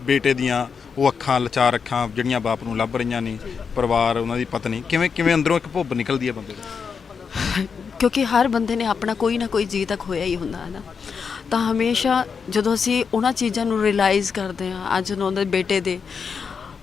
ਬੇਟੇ ਦੀਆਂ ਉਹ ਅੱਖਾਂ ਲਚਾਰ ਅੱਖਾਂ ਜਿਹੜੀਆਂ ਬਾਪ ਨੂੰ ਲੱਭ ਰਹੀਆਂ ਨੇ ਪਰਿਵਾਰ ਉਹਨਾਂ ਦੀ ਪਤਨੀ ਕਿਵੇਂ ਕਿਵੇਂ ਅੰਦਰੋਂ ਇੱਕ ਭੁੱਬ ਨਿਕਲਦੀ ਹੈ ਬੰਦੇ ਦੀ? ਕਿਉਂਕਿ ਹਰ ਬੰਦੇ ਨੇ ਆਪਣਾ ਕੋਈ ਨਾ ਕੋਈ ਜੀ ਤੱਕ ਹੋਇਆ ਹੀ ਹੁੰਦਾ ਹੈ ਨਾ? ਤਾਂ ਹਮੇਸ਼ਾ ਜਦੋਂ ਅਸੀਂ ਉਹਨਾਂ ਚੀਜ਼ਾਂ ਨੂੰ ਰਿਅਲਾਈਜ਼ ਕਰਦੇ ਹਾਂ ਅੱਜ ਉਹਨਾਂ ਦੇ ਬੇਟੇ ਦੇ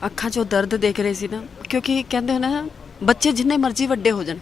ਅੱਖਾਂ 'ਚੋਂ ਦਰਦ ਦੇਖ ਰਹੇ ਸੀ ਨਾ ਕਿਉਂਕਿ ਕਹਿੰਦੇ ਹੋ ਨਾ ਬੱਚੇ ਜਿੰਨੇ ਮਰਜ਼ੀ ਵੱਡੇ ਹੋ ਜਾਣ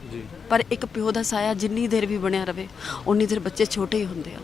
ਪਰ ਇੱਕ ਪਿਓ ਦਾ ਸਾਇਆ ਜਿੰਨੀ ਦੇਰ ਵੀ ਬਣਿਆ ਰਵੇ ਉਨੀ ਦੇਰ ਬੱਚੇ ਛੋਟੇ ਹੀ ਹੁੰਦੇ ਆ।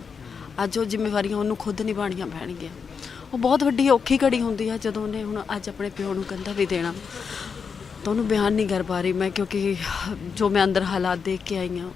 ਅੱਜ ਉਹ ਜ਼ਿੰਮੇਵਾਰੀਆਂ ਉਹਨੂੰ ਖੁਦ ਨਿਭਾਉਣੀਆਂ ਪੈਣਗੀਆਂ। ਉਹ ਬਹੁਤ ਵੱਡੀ ਔਖੀ ਘੜੀ ਹੁੰਦੀ ਆ ਜਦੋਂ ਉਹਨੇ ਹੁਣ ਅੱਜ ਆਪਣੇ ਪਿਓ ਨੂੰ ਕੰਧਾ ਵੀ ਦੇਣਾ। ਤਾਂ ਉਹਨੂੰ ਬਿਆਨ ਨਹੀਂ ਕਰ ਪਾ ਰਹੀ ਮੈਂ ਕਿਉਂਕਿ ਜੋ ਮੈਂ ਅੰਦਰ ਹਾਲਾਤ ਦੇਖ ਕੇ ਆਈ ਹਾਂ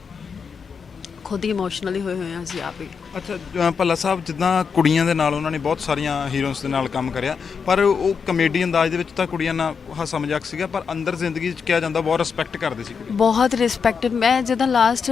ਖੁਦ ਹੀ ਇਮੋਸ਼ਨਲੀ ਹੋਏ ਹੋਏ ਹਾਂ ਅਸੀਂ ਆਪ ਹੀ। ਅੱਛਾ ਭੱਲਾ ਸਾਹਿਬ ਜਿੱਦਾਂ ਕੁੜੀਆਂ ਦੇ ਨਾਲ ਉਹਨਾਂ ਨੇ ਬਹੁਤ ਸਾਰੀਆਂ ਹੀਰੋਇਨਸ ਦੇ ਨਾਲ ਕੰਮ ਕਰਿਆ ਪਰ ਉਹ ਕਮੇਡੀ ਅੰਦਾਜ਼ ਦੇ ਵਿੱਚ ਤਾਂ ਕੁੜੀਆਂ ਨਾਲ ਹਾਸਾ ਮਜ਼ਾਕ ਸੀਗਾ ਪਰ ਅੰਦਰ ਜ਼ਿੰਦਗੀ 'ਚ ਕਿਹਾ ਜਾਂਦਾ ਬਹੁਤ ਰਿਸਪੈਕਟ ਕਰਦੇ ਸੀ ਬਹੁਤ ਰਿਸਪੈਕਟ ਮੈਂ ਜਦੋਂ ਲਾਸਟ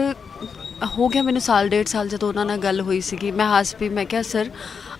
ਹੋ ਗਿਆ ਮੈਨੂੰ ਸਾਲ ਡੇਢ ਸਾਲ ਜਦੋਂ ਉਹਨਾਂ ਨਾਲ ਗੱਲ ਹੋਈ ਸੀਗੀ ਮੈਂ ਹੱਸ ਪਈ ਮੈਂ ਕਿਹਾ ਸਰ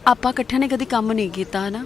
ਆਪਾਂ ਇਕੱਠਿਆਂ ਨੇ ਕਦੀ ਕੰਮ ਨਹੀਂ ਕੀਤਾ, ਹਨਾ?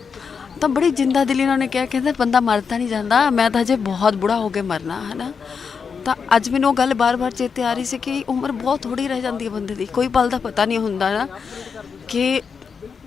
ਤਾਂ ਬੜੀ ਜਿੰਦਾ ਦਿਲੀ ਉਹਨਾਂ ਨੇ ਕਿਹਾ, ਕਹਿੰਦਾ ਬੰਦਾ ਮਰਦਾ ਨਹੀਂ ਜਾਂਦਾ, ਮੈਂ ਤਾਂ ਅਜੇ ਬਹੁਤ ਬੁੜਾ ਹੋ ਕੇ ਮਰਨਾ, ਹਨਾ? ਤਾਂ ਅੱਜ ਮੈਨੂੰ ਉਹ ਗੱਲ ਬਾਰ-ਬਾਰ ਚੇਤੇ ਆ ਰਹੀ ਸੀ ਕਿ ਉਮਰ ਬਹੁਤ ਥੋੜੀ ਰਹਿ ਜਾਂਦੀ ਹੈ ਬੰਦੇ ਦੀ, ਕੋਈ ਪਲ ਦਾ ਪਤਾ ਨਹੀਂ ਹੁੰਦਾ ਨਾ ਕਿ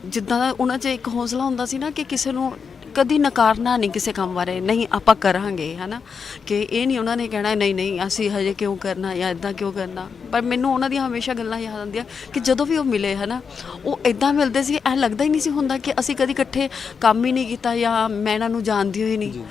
ਜਿੱਦਾਂ ਦਾ ਉਹਨਾਂ 'ਚ ਇੱਕ ਹੌਸਲਾ ਹੁੰਦਾ ਸੀ ਨਾ ਕਿ ਕਿਸੇ ਨੂੰ ਕਦੀ ਨਕਾਰਨਾ ਨਹੀਂ ਕਿਸੇ ਕੰਮ ਬਾਰੇ ਨਹੀਂ ਆਪਾਂ ਕਰਾਂਗੇ ਹਨਾ? ਕਿ ਇਹ ਨਹੀਂ ਉਹਨਾਂ ਨੇ ਕਹਿਣਾ ਨਹੀਂ ਨਹੀਂ ਅਸੀਂ ਹਜੇ ਕਿਉਂ ਕਰਨਾ ਜਾਂ ਇਦਾਂ ਕਿਉਂ ਕਰਨਾ? ਪਰ ਮੈਨੂੰ ਉਹਨਾਂ ਦੀਆਂ ਹਮੇਸ਼ਾ ਗੱਲਾਂ ਯਾਦ ਆਉਂਦੀਆਂ ਕਿ ਜਦੋਂ ਵੀ ਉਹ ਮਿਲੇ ਹਨਾ? ਉਹ ਇਦਾਂ ਮਿਲਦੇ ਸੀ ਐ ਲੱਗਦਾ ਹੀ ਨਹੀਂ ਸੀ ਹੁੰਦਾ ਕਿ ਅਸੀਂ ਕਦੀ ਇਕੱਠੇ ਕੰਮ ਹੀ ਨਹੀਂ ਕੀਤਾ ਜਾਂ ਮੈਂ ਇਹਨਾਂ ਨੂੰ ਜਾਣਦੀ ਹੋਈ ਨਹੀਂ।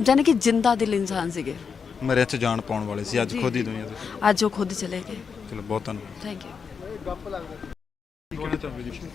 ਜਾਨੀ ਕਿ ਜਿੰਦਾ ਦਿਲ ਇਨਸਾਨ ਸੀਗੇ। ਮਰਿਆ 'ਚ ਜਾਨ ਪਾਉਣ ਵਾਲੇ ਸੀ ਅੱਜ ਖੁਦ ਹੀ। ਦੁਨੀਆ ਦੇ ਅੱਜ ਉਹ ਖੁਦ ਚਲੇ ਗਏ। ਚਲੋ ਬਹੁਤ ਧੰਨਵਾਦ। ਥੈਂਕ ਯੂ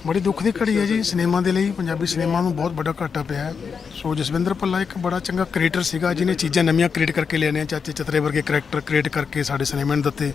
ਬੜੀ ਦੁੱਖ ਦੀ ਘੜੀ ਹੈ ਜੀ, ਸਿਨੇਮਾ ਦੇ ਲਈ, ਪੰਜਾਬੀ ਸਿਨੇਮਾ ਨੂੰ ਬਹੁਤ ਵੱਡਾ ਘਾਟਾ ਪਿਆ ਹੈ। ਸੋ ਜਸਵਿੰਦਰ ਭੱਲਾ ਇੱਕ ਬੜਾ ਚੰਗਾ ਕ੍ਰੀਏਟਰ ਸੀਗਾ, ਜਿਹਨੇ ਚੀਜ਼ਾਂ ਨਵੀਆਂ ਕ੍ਰੀਏਟ ਕਰਕੇ ਲਿਆਉਣੀਆਂ ਚਾਚੇ ਚਤਰੇ ਵਰਗੇ ਕਰੈਕਟਰ ਕ੍ਰੀਏਟ ਕਰਕੇ ਸਾਡੇ ਸਿਨੇਮਾ ਨੂੰ ਦਿੱਤੇ।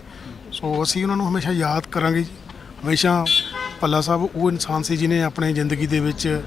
ਸੋ ਅਸੀਂ ਉਹਨਾਂ ਨੂੰ ਹਮੇਸ਼ਾ ਯਾਦ ਕਰਾਂਗੇ ਜੀ। ਹਮੇਸ਼ਾ ਭੱਲਾ ਸਾਹਿਬ ਉਹ ਇਨਸਾਨ ਸੀ ਜਿਨੇ ਆਪਣੀ ਜ਼ਿੰਦਗੀ ਦੇ ਵਿੱਚ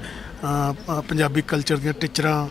ਪੰਜਾਬੀ ਕਲਚਰ ਦੀਆਂ ਟੀਚਰਾਂ,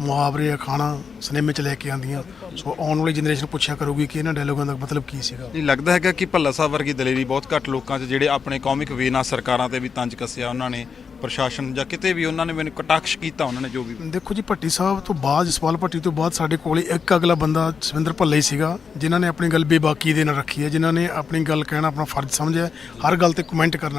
ਮੁਹਾਵਰੇ, ਅਖਾਣਾ ਸਿਨੇਮੇ 'ਚ ਲੈ ਕੇ ਆਂਦੀਆਂ ਸੋ ਆਉਣ ਵਾਲੀ ਜਨਰੇਸ਼ਨ ਪੁੱਛਿਆ ਕਰੂਗੀ ਕਿ ਇਹਨਾਂ ਡਾਇਲੋਗਾਂ ਦਾ ਮਤਲਬ ਕੀ ਸੀਗਾ? ਨਹੀਂ ਲੱਗਦਾ ਹੈਗਾ ਕਿ ਭੱਲਾ ਸਾਹਿਬ ਵਰਗੀ ਦਲੇਰੀ ਬਹੁਤ ਘੱਟ ਲੋਕਾਂ 'ਚ ਜਿਹੜੇ ਆਪਣੇ ਕੌਮਿਕ ਵੇ ਨਾਲ ਸਰਕਾਰਾਂ ਤੇ ਵੀ ਤੰਜ ਕੱਸਿਆ ਉਹਨਾਂ ਨੇ ਪ੍ਰਸ਼ਾਸਨ ਜਾਂ ਕਿਤੇ ਵੀ ਉਹਨਾਂ ਨੇ ਮੈਨੂੰ ਕਟਾਕਸ਼ ਕੀਤਾ ਉਹਨਾਂ ਨੇ ਜੋ ਵੀ। ਦੇਖੋ ਜੀ ਭੱਟੀ ਸਾਹਿਬ ਤੋਂ ਬਾਅਦ ਜਸਪਾਲ ਭੱਟੀ ਤੋਂ ਬਾਅਦ ਸਾਡੇ ਕੋਲ ਇੱਕ ਅਗਲਾ ਬੰਦਾ ਸਵਿੰਦਰ ਭੱਲਾ ਹੀ ਸੀਗਾ ਜਿਨ੍ਹਾਂ ਨੇ ਆਪਣੀ ਗੱਲ ਬੇਬਾਕੀ ਦੇ ਨਾਲ ਰੱਖੀ ਹੈ ਜਿਨ੍ਹਾਂ ਨੇ ਆਪਣੀ ਗੱਲ ਕਹਿਣਾ ਆਪਣਾ ਫਰਜ਼ ਸਮਝਿਆ ਹਰ ਗੱਲ ਤੇ ਕਮੈਂਟ ਕਰਨਾ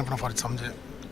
ਆਪਣਾ ਫਰਜ਼ ਸਮਝਿਆ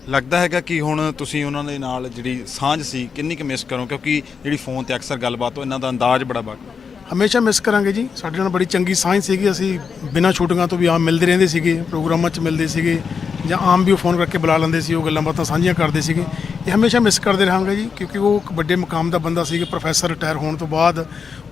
ਲੱਗਦਾ ਹੈਗਾ ਕਿ ਹੁਣ ਤੁਸੀਂ ਉਹਨਾਂ ਦੇ ਨਾਲ ਜਿਹੜੀ ਸਾਂਝ ਸੀ ਕਿੰਨੀ ਕੁ ਮਿਸ ਕਰੋ ਕਿਉਂਕਿ ਜਿਹੜੀ ਫੋਨ ਤੇ ਅਕਸਰ ਗੱਲਬਾਤ ਹੋ ਇਹਨਾਂ ਦਾ ਅੰਦਾਜ਼ ਬੜਾ ਬਾਕੀ। ਹਮੇਸ਼ਾ ਮਿਸ ਕਰਾਂਗੇ ਜੀ। ਸਾਡੇ ਨਾਲ ਬੜੀ ਚੰਗੀ ਸਾਇੰਸ ਸੀਗੀ। ਅਸੀਂ ਬਿਨਾਂ ਛੁੱਟੀਆਂ ਤੋਂ ਵੀ ਆਮ ਮਿਲਦੇ ਰਹਿੰਦੇ ਸੀਗੇ। ਪ੍ਰੋਗਰਾਮਾਂ 'ਚ ਮਿਲਦੇ ਸੀਗੇ ਜਾਂ ਆਮ ਵੀ ਫੋਨ ਕਰਕੇ ਬੁਲਾ ਲੈਂਦੇ ਸੀ। ਉਹ ਗੱਲਾਂ ਬਾਤਾਂ ਸਾਂਝੀਆਂ ਕਰਦੇ ਸੀਗੇ। ਇਹ ਹਮੇਸ਼ਾ ਮਿਸ ਕਰਦੇ ਰਹਾਂਗੇ ਜੀ, ਕਿਉਂਕਿ ਉਹ ਇੱਕ ਵੱਡੇ ਮੁਕਾਮ ਦਾ ਬੰਦਾ ਸੀਗਾ। ਪ੍ਰੋਫੈਸਰ ਰਿਟਾਇਰ ਹੋਣ ਤੋਂ ਬਾਅਦ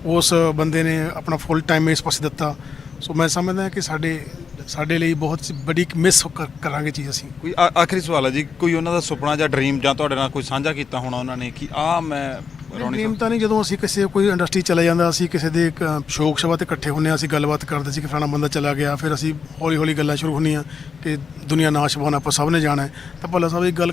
ਉਸ ਬੰਦੇ ਨੇ ਆਪਣਾ ਫੁੱਲ ਟਾਈਮ ਇਸ ਪਾਸੇ ਦਿੱਤਾ। ਸੋ ਮੈਂ ਸਮਝਦਾ ਕਿ ਸਾਡੇ ਸਾਡੇ ਲਈ ਬਹੁਤ ਬੜੀ ਮਿਸ ਕਰਾਂਗੇ ਚੀਜ਼ ਅਸੀਂ। ਕੋਈ ਆਖਰੀ ਸਵਾਲ ਹੈ ਜੀ। ਕੋਈ ਉਹਨਾਂ ਦਾ ਸੁਪਨਾ ਜਾਂ ਡ੍ਰੀਮ ਜਾਂ ਤੁਹਾਡੇ ਨਾਲ ਕੋਈ ਸਾਂਝਾ ਕੀਤਾ ਹੋਣਾ ਉਹਨਾਂ ਨੇ ਕਿ ਆ ਮੈਂ ਰੌਣੀ ਡ੍ਰੀਮ ਤਾਂ ਨਹੀਂ ਜਦੋਂ ਅਸੀਂ ਕਿਸੇ ਕੋਈ ਇੰਡਸਟਰੀ ਚਲਾ ਜਾਂਦਾ ਅਸੀਂ ਕਿਸੇ ਦੇ ਇੱਕ, ਅ, ਸ਼ੋਕ ਸਭਾ ਤੇ ਇਕੱਠੇ ਹੁੰਨੇ ਹਾਂ ਅਸੀਂ ਗੱਲਬਾਤ ਕਰਦੇ ਸੀ ਕਿ ਫਲਾਣਾ ਬੰਦਾ ਚਲਾ ਗਿਆ ਫਿਰ ਅਸੀਂ ਹੌਲੀ ਹੌਲੀ ਗੱਲਾਂ ਸ਼ੁਰੂ ਹੁੰਦੀਆਂ ਕਿ ਦੁਨੀਆ ਨਾਸ਼ ਹੋਣਾ ਆਪਾਂ ਸਭ ਨੇ ਜਾਣਾ ਹੈ। ਤਾਂ ਭੱਲਾ ਸਾਹਿਬ ਇੱਕ ਗੱਲ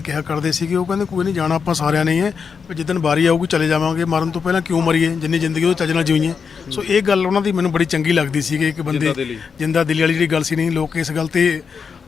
ਕਿਹਾ ਕਰਦੇ ਸੀਗੇ ਉਹ ਕਹਿੰਦੇ ਕੋਈ ਨਹੀਂ ਜਾਣਾ ਆਪਾਂ ਸਾਰਿਆਂ ਨੇ ਹੀ ਹੈ ਪਰ ਜਿੱਦਣ ਵਾਰੀ ਆਊਗੀ ਚਲੇ ਜਾਵਾਂਗੇ ਮਰਨ ਤੋਂ ਪਹਿਲਾਂ ਕਿਉਂ ਮਰੀਏ ਜਿੰਨੀ ਜ਼ਿੰਦਗੀ ਉਹ ਚੱਜ ਨਾਲ ਜੀਈਏ ਸੋ ਇਹ ਗੱਲ ਉਹਨਾਂ ਦੀ ਮੈਨੂੰ ਬੜੀ ਚੰਗੀ ਲੱਗਦੀ ਸੀਗੀ ਕਿ ਬੰਦੇ ਜਿੰਦਾ ਦਿਲੀ। ਜਿੰਦਾ ਦਿਲੀ ਵਾਲੀ ਜਿਹੜੀ ਗੱਲ ਸੀ ਨਹੀਂ ਲੋਕ ਇਸ ਗੱਲ ਤੇ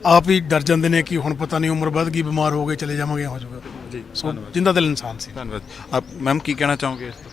ਆਪ ਹੀ ਡਰ ਜਾਂਦੇ ਨੇ ਕਿ ਹੁਣ ਪਤਾ ਨਹੀਂ ਉਮਰ ਵੱਧ ਗਈ ਬਿਮਾਰ ਹੋ ਗਏ ਚਲੇ ਜਾਵਾਂਗੇ ਹੋ ਜਾਊਗਾ ਜੀ ਸੋ ਜਿੰਦਾ ਦਿਲ ਇਨਸਾਨ ਸੀ। ਧੰਨਵਾਦ। ਆਪ ਮੈਮ ਕੀ ਕਹਿਣਾ ਚਾਹੋਗੇ ਇਸ ਤੋਂ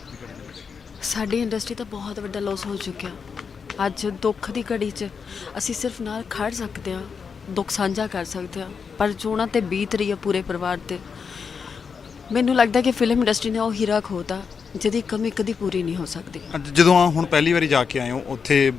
ਸਾਡੀ ਇੰਡਸਟਰੀ ਤਾਂ ਬਹੁਤ ਵੱਡਾ ਲਾਸ ਹੋ ਚੁੱਕਿਆ। ਅੱਜ ਦੁੱਖ ਦੀ ਘੜੀ 'ਚ ਅਸੀਂ ਸਿਰਫ ਨਾਲ ਖੜ ਸਕਦੇ ਹਾਂ ਦੁੱਖ ਸਾਂਝਾ ਕਰ ਸਕਦੇ ਹਾਂ ਪਰ ਜੋ ਉਹਨਾਂ ਤੇ ਬੀਤ ਰਹੀ ਹੈ ਪੂਰੇ ਪਰਿਵਾਰ ਤੇ। ਮੈਨੂੰ ਲੱਗਦਾ ਕਿ ਫਿਲਮ ਇੰਡਸਟਰੀ ਨੇ ਉਹ ਹੀਰਾ ਖੋਤਾ ਜਿਹਦੀ ਕਮੀ ਕਦੀ ਪੂਰੀ ਨਹੀਂ ਹੋ ਸਕਦੀ। ਅੱਜ ਜਦੋਂ ਆ ਹੁਣ ਪਹਿਲੀ ਵਾਰੀ ਜਾ ਕੇ ਆਏ ਹੋ ਉੱਥੇ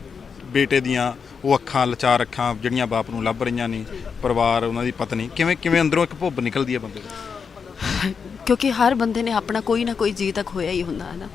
ਬੇਟੇ ਦੀਆਂ ਉਹ ਅੱਖਾਂ ਲਚਾਰ ਅੱਖਾਂ ਜਿਹੜੀਆਂ ਬਾਪ ਨੂੰ ਲੱਭ ਰਹੀਆਂ ਨੇ ਪਰਿਵਾਰ ਉਹਨਾਂ ਦੀ ਪਤਨੀ ਕਿਵੇਂ ਕਿਵੇਂ ਅੰਦਰੋਂ ਇੱਕ ਭੁੱਬ ਨਿਕਲਦੀ ਹੈ ਬੰਦੇ ਦੀ? ਕਿਉਂਕਿ ਹਰ ਬੰਦੇ ਨੇ ਆਪਣਾ ਕੋਈ ਨਾ ਕੋਈ ਜੀ ਤੱਕ ਹੋਇਆ ਹੀ ਹੁੰਦਾ ਹੈ ਨਾ?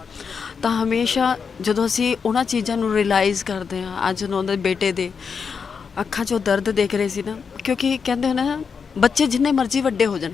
ਤਾਂ ਹਮੇਸ਼ਾ ਜਦੋਂ ਅਸੀਂ ਉਹਨਾਂ ਚੀਜ਼ਾਂ ਨੂੰ ਰਿਅਲਾਈਜ਼ ਕਰਦੇ ਹਾਂ ਅੱਜ ਉਹਨਾਂ ਦੇ ਬੇਟੇ ਦੇ ਅੱਖਾਂ 'ਚੋਂ ਦਰਦ ਦੇਖ ਰਹੇ ਸੀ ਨਾ ਕਿਉਂਕਿ ਕਹਿੰਦੇ ਹੋ ਨਾ ਬੱਚੇ ਜਿੰਨੇ ਮਰਜ਼ੀ ਵੱਡੇ ਹੋ ਜਾਣ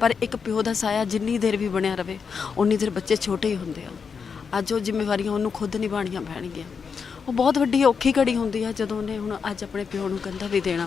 ਪਰ ਇੱਕ ਪਿਓ ਦਾ ਸਾਇਆ ਜਿੰਨੀ ਦੇਰ ਵੀ ਬਣਿਆ ਰਵੇ ਉਨੀ ਦੇਰ ਬੱਚੇ ਛੋਟੇ ਹੀ ਹੁੰਦੇ ਆ। ਅੱਜ ਉਹ ਜ਼ਿੰਮੇਵਾਰੀਆਂ ਉਹਨੂੰ ਖੁਦ ਨਿਭਾਉਣੀਆਂ ਪੈਣਗੀਆਂ। ਉਹ ਬਹੁਤ ਵੱਡੀ ਔਖੀ ਘੜੀ ਹੁੰਦੀ ਆ ਜਦੋਂ ਉਹਨੇ ਹੁਣ ਅੱਜ ਆਪਣੇ ਪਿਓ ਨੂੰ ਕੰਧਾ ਵੀ ਦੇਣਾ।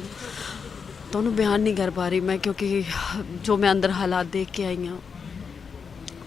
ਤਾਂ ਉਹਨੂੰ ਬਿਆਨ ਨਹੀਂ ਕਰ ਪਾ ਰਹੀ ਮੈਂ ਕਿਉਂਕਿ ਜੋ ਮੈਂ ਅੰਦਰ ਹਾਲਾਤ ਦੇਖ ਕੇ ਆਈ ਹਾਂ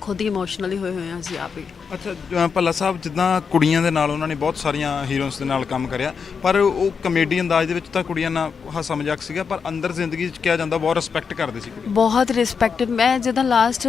ਖੁਦ ਹੀ ਇਮੋਸ਼ਨਲੀ ਹੋਏ ਹੋਏ ਹਾਂ ਅਸੀਂ ਆਪ ਹੀ। ਅੱਛਾ ਭੱਲਾ ਸਾਹਿਬ ਜਿੱਦਾਂ ਕੁੜੀਆਂ ਦੇ ਨਾਲ ਉਹਨਾਂ ਨੇ ਬਹੁਤ ਸਾਰੀਆਂ ਹੀਰੋਇਨਸ ਦੇ ਨਾਲ ਕੰਮ ਕਰਿਆ ਪਰ ਉਹ ਕਮੇਡੀ ਅੰਦਾਜ਼ ਦੇ ਵਿੱਚ ਤਾਂ ਕੁੜੀਆਂ ਨਾਲ ਹਾਸਾ ਮਜ਼ਾਕ ਸੀਗਾ ਪਰ ਅੰਦਰ ਜ਼ਿੰਦਗੀ 'ਚ ਕਿਹਾ ਜਾਂਦਾ ਬਹੁਤ ਰਿਸਪੈਕਟ ਕਰਦੇ ਸੀ ਕੁੜੀ ਬਹੁਤ ਰਿਸਪੈਕਟ ਮੈਂ ਜਦੋਂ ਲਾਸਟ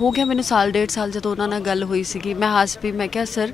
ਹੋ ਗਿਆ ਮੈਨੂੰ ਸਾਲ ਡੇਢ ਸਾਲ ਜਦੋਂ ਉਹਨਾਂ ਨਾਲ ਗੱਲ ਹੋਈ ਸੀਗੀ ਮੈਂ ਹੱਸ ਪਈ ਮੈਂ ਕਿਹਾ ਸਰ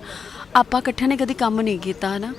ਆਪਾਂ ਇਕੱਠਿਆਂ ਨੇ ਕਦੀ ਕੰਮ ਨਹੀਂ ਕੀਤਾ, ਹਨਾ?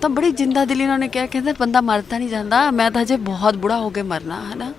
ਤਾਂ ਬੜੀ ਜਿੰਦਾ ਦਿਲੀ ਉਹਨਾਂ ਨੇ ਕਿਹਾ, ਕਹਿੰਦੇ ਬੰਦਾ ਮਰਦਾ ਨਹੀਂ ਜਾਂਦਾ, ਮੈਂ ਤਾਂ ਹਜੇ ਬਹੁਤ ਬੁੜਾ ਹੋ ਕੇ ਮਰਨਾ, ਹਨਾ?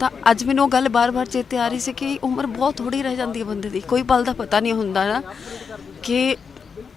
ਤਾਂ ਅੱਜ ਮੈਨੂੰ ਉਹ ਗੱਲ ਬਾਰ-ਬਾਰ ਚੇਤੇ ਆ ਰਹੀ ਸੀ ਕਿ ਉਮਰ ਬਹੁਤ ਥੋੜੀ ਰਹਿ ਜਾਂਦੀ ਹੈ ਬੰਦੇ ਦੀ, ਕੋਈ ਪਲ ਦਾ ਪਤਾ ਨਹੀਂ ਹੁੰਦਾ ਨਾ ਕਿ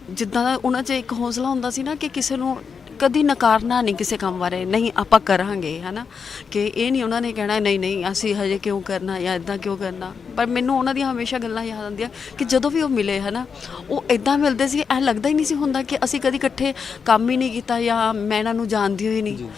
ਜਿੱਦਾਂ ਦਾ ਉਹਨਾਂ 'ਚ ਇੱਕ ਹੌਸਲਾ ਹੁੰਦਾ ਸੀ ਨਾ ਕਿ ਕਿਸੇ ਨੂੰ ਕਦੀ ਨਕਾਰਨਾ ਨਹੀਂ ਕਿਸੇ ਕੰਮ ਬਾਰੇ ਨਹੀਂ ਆਪਾਂ ਕਰਾਂਗੇ ਹਨਾ? ਕਿ ਇਹ ਨਹੀਂ ਉਹਨਾਂ ਨੇ ਕਹਿਣਾ ਨਹੀਂ ਨਹੀਂ ਅਸੀਂ ਹਜੇ ਕਿਉਂ ਕਰਨਾ ਜਾਂ ਇਦਾਂ ਕਿਉਂ ਕਰਨਾ? ਪਰ ਮੈਨੂੰ ਉਹਨਾਂ ਦੀਆਂ ਹਮੇਸ਼ਾ ਗੱਲਾਂ ਯਾਦ ਆਉਂਦੀਆਂ ਕਿ ਜਦੋਂ ਵੀ ਉਹ ਮਿਲੇ ਹਨਾ ਉਹ ਇਦਾਂ ਮਿਲਦੇ ਸੀ ਐ ਲੱਗਦਾ ਹੀ ਨਹੀਂ ਸੀ ਹੁੰਦਾ ਕਿ ਅਸੀਂ ਕਦੀ ਇਕੱਠੇ ਕੰਮ ਹੀ ਨਹੀਂ ਕੀਤਾ ਜਾਂ ਮੈਂ ਇਹਨਾਂ ਨੂੰ ਜਾਣਦੀ ਹੋਈ ਨਹੀਂ।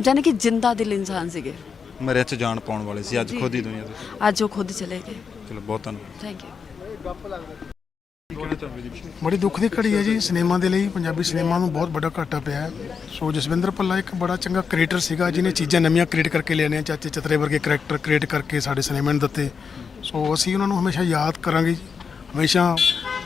ਜਾਨੀ ਕਿ ਜਿੰਦਾ ਦਿਲ ਇਨਸਾਨ ਸੀਗੇ। ਮਰਿਆ ਚ ਜਾਨ ਪਾਉਣ ਵਾਲੇ ਸੀ ਅੱਜ ਖੁਦ ਹੀ ਦੁਨੀਆ ਦੇ। ਅੱਜ ਉਹ ਖੁਦ ਚਲੇ ਗਏ। ਚਲੋ ਬਹੁਤ ਧੰਨਵਾਦ। ਥੈਂਕ ਯੂ ਬੜੀ ਦੁੱਖ ਦੀ ਘੜੀ ਹੈ ਜੀ ਸਿਨੇਮਾ ਦੇ ਲਈ, ਪੰਜਾਬੀ ਸਿਨੇਮਾ ਨੂੰ ਬਹੁਤ ਵੱਡਾ ਘਾਟਾ ਪਿਆ ਹੈ। ਸੋ ਜਸਵਿੰਦਰ ਭੱਲਾ ਇੱਕ ਬੜਾ ਚੰਗਾ ਕ੍ਰੀਏਟਰ ਸੀਗਾ, ਜਿਹਨੇ ਚੀਜ਼ਾਂ ਨਵੀਆਂ ਕ੍ਰੀਏਟ ਕਰਕੇ ਲਿਆਉਣੀਆਂ ਚਾਚੇ ਚਤਰੇ ਵਰਗੇ ਕਰੈਕਟਰ ਕ੍ਰੀਏਟ ਕਰਕੇ ਸਾਡੇ ਸਿਨੇਮਾ ਨੂੰ ਦਿੱਤੇ। ਸੋ ਅਸੀਂ ਉਹਨਾਂ ਨੂੰ ਹਮੇਸ਼ਾ ਯਾਦ ਕਰਾਂਗੇ ਜੀ। ਹਮੇਸ਼ਾ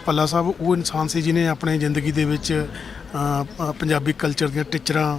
ਭੱਲਾ ਸਾਹਿਬ ਉਹ ਇਨਸਾਨ ਸੀ ਜਿਨੇ ਆਪਣੀ ਜ਼ਿੰਦਗੀ ਦੇ ਵਿੱਚ ਪੰਜਾਬੀ ਕਲਚਰ ਦੀਆਂ ਟੀਚਰਾਂ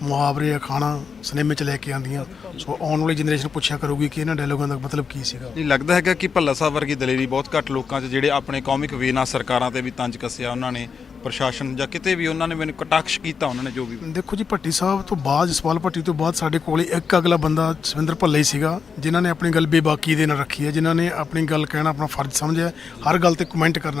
ਮੁਹਾਵਰੇ ਅਖਾਣਾ ਸਿਨੇਮੇ 'ਚ ਲੈ ਕੇ ਆਂਦੀਆਂ ਸੋ ਆਉਣ ਵਾਲੀ ਜਨਰੇਸ਼ਨ ਪੁੱਛਿਆ ਕਰੂਗੀ ਕਿ ਇਹਨਾਂ ਡਾਇਲੋਗਾਂ ਦਾ ਮਤਲਬ ਕੀ ਸੀਗਾ। ਨਹੀਂ ਲੱਗਦਾ ਹੈਗਾ ਕਿ ਭੱਲਾ ਸਾਹਿਬ ਵਰਗੀ ਦਲੇਰੀ ਬਹੁਤ ਘੱਟ ਲੋਕਾਂ 'ਚ ਜਿਹੜੇ ਆਪਣੇ ਕੌਮਿਕ ਵੇ ਨਾਲ ਸਰਕਾਰਾਂ ਤੇ ਵੀ ਤੰਜ ਕੱਸਿਆ ਉਹਨਾਂ ਨੇ ਪ੍ਰਸ਼ਾਸਨ ਜਾਂ ਕਿਤੇ ਵੀ ਉਹਨਾਂ ਨੇ ਮੈਨੂੰ ਕਟਾਕਸ਼ ਕੀਤਾ ਉਹਨਾਂ ਨੇ ਜੋ ਵੀ। ਦੇਖੋ ਜੀ ਭੱਟੀ ਸਾਹਿਬ ਤੋਂ ਬਾਅਦ ਜਸਪਾਲ ਭੱਟੀ ਤੋਂ ਬਾਅਦ ਸਾਡੇ ਕੋਲੇ ਇੱਕ ਅਗਲਾ ਬੰਦਾ ਸਵਿੰਦਰ ਭੱਲਾ ਹੀ ਸੀਗਾ ਜਿਨ੍ਹਾਂ ਨੇ ਆਪਣੀ ਗੱਲ ਬੇਬਾਕੀ ਦੇ ਨਾਲ ਰੱਖੀ ਹੈ ਜਿਨ੍ਹਾਂ ਨੇ ਆਪਣੀ ਗੱਲ ਕਹਿਣਾ ਆਪਣਾ ਫਰਜ਼ ਸਮਝਿਆ ਹਰ ਗੱਲ ਤੇ ਕਮੈਂਟ ਕਰਨਾ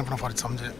ਆਪਣਾ ਫਰਜ਼ ਸਮਝਿਆ।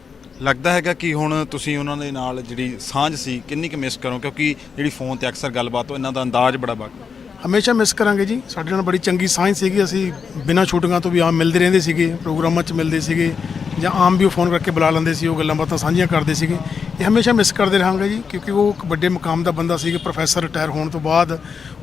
ਲੱਗਦਾ ਹੈਗਾ ਕਿ ਹੁਣ ਤੁਸੀਂ ਉਹਨਾਂ ਦੇ ਨਾਲ ਜਿਹੜੀ ਸਾਂਝ ਸੀ, ਕਿੰਨੀ ਕੁ ਮਿਸ ਕਰੋ ਕਿਉਂਕਿ ਜਿਹੜੀ ਫੋਨ ਤੇ ਅਕਸਰ ਗੱਲਬਾਤ ਹੋ ਇਹਨਾਂ ਦਾ ਅੰਦਾਜ਼ ਬੜਾ ਬਾਕੀ ਹਮੇਸ਼ਾ ਮਿਸ ਕਰਾਂਗੇ ਜੀ। ਸਾਡੇ ਨਾਲ ਬੜੀ ਚੰਗੀ ਸਾਂਝ ਸੀਗੀ। ਅਸੀਂ ਬਿਨਾਂ ਛੁੱਟੀਆਂ ਤੋਂ ਵੀ ਆਮ ਮਿਲਦੇ ਰਹਿੰਦੇ ਸੀਗੇ, ਪ੍ਰੋਗਰਾਮਾਂ 'ਚ ਮਿਲਦੇ ਸੀਗੇ ਜਾਂ ਆਮ ਵੀ ਉਹ ਫੋਨ ਕਰਕੇ ਬੁਲਾ ਲੈਂਦੇ ਸੀ, ਉਹ ਗੱਲਾਂ ਬਾਤਾਂ ਸਾਂਝੀਆਂ ਕਰਦੇ ਸੀਗੇ। ਇਹ ਹਮੇਸ਼ਾ ਮਿਸ ਕਰਦੇ ਰਹਾਂਗੇ ਜੀ, ਕਿਉਂਕਿ ਉਹ ਇੱਕ ਵੱਡੇ ਮੁਕਾਮ ਦਾ ਬੰਦਾ ਸੀ ਪ੍ਰੋਫੈਸਰ ਰਿਟਾਇਰ ਹੋਣ ਤੋਂ ਬਾਅਦ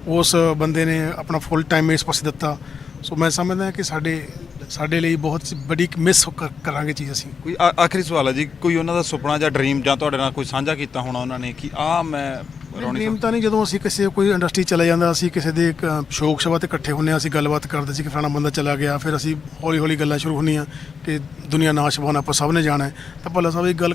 ਉਸ ਬੰਦੇ ਨੇ ਆਪਣਾ ਫੁੱਲ ਟਾਈਮ ਇਸ ਪਾਸੇ ਦਿੱਤਾ। ਸੋ ਮੈਂ ਸਮਝਦਾ ਕਿ ਸਾਡੇ ਸਾਡੇ ਲਈ ਬਹੁਤ ਵੱਡੀ ਮਿਸ ਕਰਾਂਗੇ ਚੀਜ਼ ਅਸੀਂ। ਕੋਈ ਆ- ਆਖਰੀ ਸਵਾਲ ਹੈ ਜੀ, ਕੋਈ ਉਹਨਾਂ ਦਾ ਸੁਪਨਾ ਜਾਂ ਡ੍ਰੀਮ ਜਾਂ ਤੁਹਾਡੇ ਨਾਲ ਕੋਈ ਸਾਂਝਾ ਕੀਤਾ ਹੋਣਾ ਉਹਨਾਂ ਨੇ ਕਿ ਆ ਮੈਂ ਰੌਣੀ ਡ੍ਰੀਮ ਤਾਂ ਨਹੀਂ ਜਦੋਂ ਅਸੀਂ ਕਿਸੇ ਕੋਈ ਇੰਡਸਟਰੀ ਚਲਾ ਜਾਂਦਾ ਅਸੀਂ ਕਿਸੇ ਦੇ ਇੱਕ, ਅ, ਸ਼ੌਕ ਸਭਾ ਤੇ ਇਕੱਠੇ ਹੁੰਨੇ ਹਾਂ ਅਸੀਂ ਗੱਲਬਾਤ ਕਰਦੇ ਸੀ ਕਿ ਫਲਾਣਾ ਬੰਦਾ ਚਲਾ ਗਿਆ ਫਿਰ ਅਸੀਂ ਹੌਲੀ ਹੌਲੀ ਗੱਲਾਂ ਸ਼ੁਰੂ ਹੁੰਦੀਆਂ ਕਿ ਦੁਨੀਆ ਨਾਸ਼ਵਾਨ ਆਪਾਂ ਸਭ ਨੇ ਜਾਣਾ ਹੈ। ਤਾਂ ਭੱਲਾ ਸਾਹਿਬ ਇੱਕ ਗੱਲ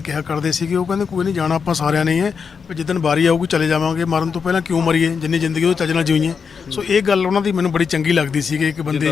ਕਿਹਾ ਕਰਦੇ ਸੀ ਕਿ ਉਹ ਕਹਿੰਦੇ ਕੋਈ ਨਹੀਂ ਜਾਣਾ ਆਪਾਂ ਸਾਰਿਆਂ ਨੇ ਹੀ ਹੈ ਪਰ ਜਿੱਦਣ ਵਾਰੀ ਆਊਗੀ ਚਲੇ ਜਾਵਾਂਗੇ ਮਰਨ ਤੋਂ ਪਹਿਲਾਂ ਕਿਉਂ ਮਰੀਏ ਜਿੰਨੀ ਜ਼ਿੰਦਗੀ ਉਹ ਚੱਜ ਨਾਲ ਜਿਉਈਏ ਸੋ ਇਹ ਗੱਲ ਉਹਨਾਂ ਦੀ ਮੈਨੂੰ ਬੜੀ ਚੰਗੀ ਲੱਗਦੀ ਸੀ ਕਿ ਇੱਕ ਬੰਦੇ।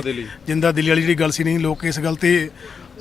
ਜਿੰਦਾ ਦਿਲੀ ਵਾਲੀ ਜਿਹੜੀ ਗੱਲ ਸੀ ਨਹੀਂ ਲੋਕ ਇਸ ਗੱਲ ਤੇ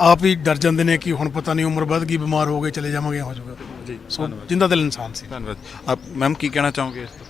ਆਪ ਹੀ ਡਰ ਜਾਂਦੇ ਨੇ ਕਿ ਹੁਣ ਪਤਾ ਨਹੀਂ ਉਮਰ ਵੱਧ ਗਈ ਬਿਮਾਰ ਹੋ ਗਏ ਚਲੇ ਜਾਵਾਂਗੇ ਹੋ ਜਾਊਗਾ ਜੀ ਸੋ ਜਿੰਦਾ ਦਿਲ ਇਨਸਾਨ ਸੀ। ਧੰਨਵਾਦ। ਆਪ ਮੈਮ ਕੀ ਕਹਿਣਾ ਚਾਹੋਗੇ ਇਸ ਤੋਂ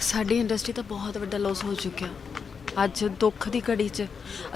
ਸਾਡੀ ਇੰਡਸਟਰੀ ਤਾਂ ਬਹੁਤ ਵੱਡਾ ਲਾਸ ਹੋ ਚੁੱਕਿਆ। ਅੱਜ ਦੁੱਖ ਦੀ ਘੜੀ 'ਚ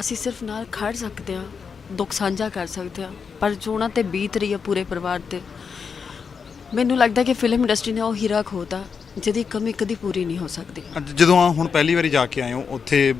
ਅਸੀਂ ਸਿਰਫ ਨਾਲ ਖੜ ਸਕਦੇ ਹਾਂ ਦੁੱਖ ਸਾਂਝਾ ਕਰ ਸਕਦੇ ਹਾਂ ਪਰ ਜੋ ਉਹਨਾਂ ਤੇ ਬੀਤ ਰਹੀ ਹੈ ਪੂਰੇ ਪਰਿਵਾਰ ਤੇ। ਮੈਨੂੰ ਲੱਗਦਾ ਕਿ ਫਿਲਮ ਇੰਡਸਟਰੀ ਨੇ ਉਹ ਹੀਰਾ ਖੋਤਾ ਜਿਹਦੀ ਕਮੀ ਕਦੀ ਪੂਰੀ ਨਹੀਂ ਹੋ ਸਕਦੀ। ਅੱਜ ਜਦੋਂ ਆ ਹੁਣ ਪਹਿਲੀ ਵਾਰੀ ਜਾ ਕੇ ਆਏ ਹੋ ਉੱਥੇ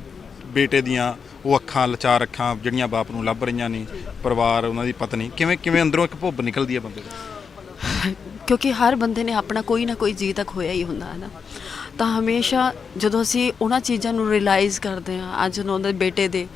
ਬੇਟੇ ਦੀਆਂ ਉਹ ਅੱਖਾਂ ਲਚਾਰ ਅੱਖਾਂ ਜਿਹੜੀਆਂ ਬਾਪ ਨੂੰ ਲੱਭ ਰਹੀਆਂ ਨੇ ਪਰਿਵਾਰ ਉਹਨਾਂ ਦੀ ਪਤਨੀ ਕਿਵੇਂ ਕਿਵੇਂ ਅੰਦਰੋਂ ਇੱਕ ਭੁੱਬ ਨਿਕਲਦੀ ਹੈ ਬੰਦੇ ਦੀ? ਕਿਉਂਕਿ ਹਰ ਬੰਦੇ ਨੇ ਆਪਣਾ ਕੋਈ ਨਾ ਕੋਈ ਜੀ ਤੱਕ ਹੋਇਆ ਹੀ ਹੁੰਦਾ ਹੈ ਨਾ? ਤਾਂ ਹਮੇਸ਼ਾ ਜਦੋਂ ਅਸੀਂ ਉਹਨਾਂ ਚੀਜ਼ਾਂ ਨੂੰ ਰਿਅਲਾਈਜ਼ ਕਰਦੇ ਹਾਂ ਅੱਜ ਉਹਨਾਂ ਦੇ ਬੇਟੇ ਦੇ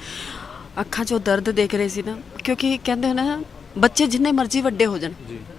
ਅੱਖਾਂ 'ਚ ਉਹ ਦਰਦ ਦੇਖ ਰਹੇ ਸੀ ਨਾ ਕਿਉਂਕਿ ਕਹਿੰਦੇ ਹਨ ਬੱਚੇ ਜਿੰਨੇ ਮਰਜ਼ੀ ਵੱਡੇ ਹੋ ਜਾਣ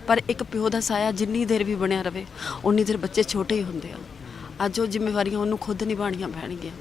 ਪਰ ਇੱਕ ਪਿਓ ਦਾ ਸਾਇਆ ਜਿੰਨੀ ਦੇਰ ਵੀ ਬਣਿਆ ਰਵੇ ਉਨੀ ਦੇਰ ਬੱਚੇ ਛੋਟੇ ਹੀ ਹੁੰਦੇ ਆ। ਅੱਜ ਉਹ ਜ਼ਿੰਮੇਵਾਰੀਆਂ ਉਹਨੂੰ ਖੁਦ ਨਿਭਾਉਣੀਆਂ ਪੈਣਗੀਆਂ।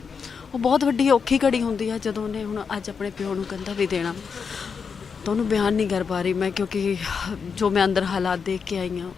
ਉਹ ਬਹੁਤ ਵੱਡੀ ਔਖੀ ਘੜੀ ਹੁੰਦੀ ਆ ਜਦੋਂ ਉਹਨੇ ਹੁਣ ਅੱਜ ਆਪਣੇ ਪਿਓ ਨੂੰ ਕੰਧਾ ਵੀ ਦੇਣਾ। ਤਾਂ ਉਹਨੂੰ ਬਿਆਨ ਨਹੀਂ ਕਰ ਪਾ ਰਹੀ ਮੈਂ ਕਿਉਂਕਿ ਜੋ ਮੈਂ ਅੰਦਰ ਹਾਲਾਤ ਦੇਖ ਕੇ ਆਈ ਹਾਂ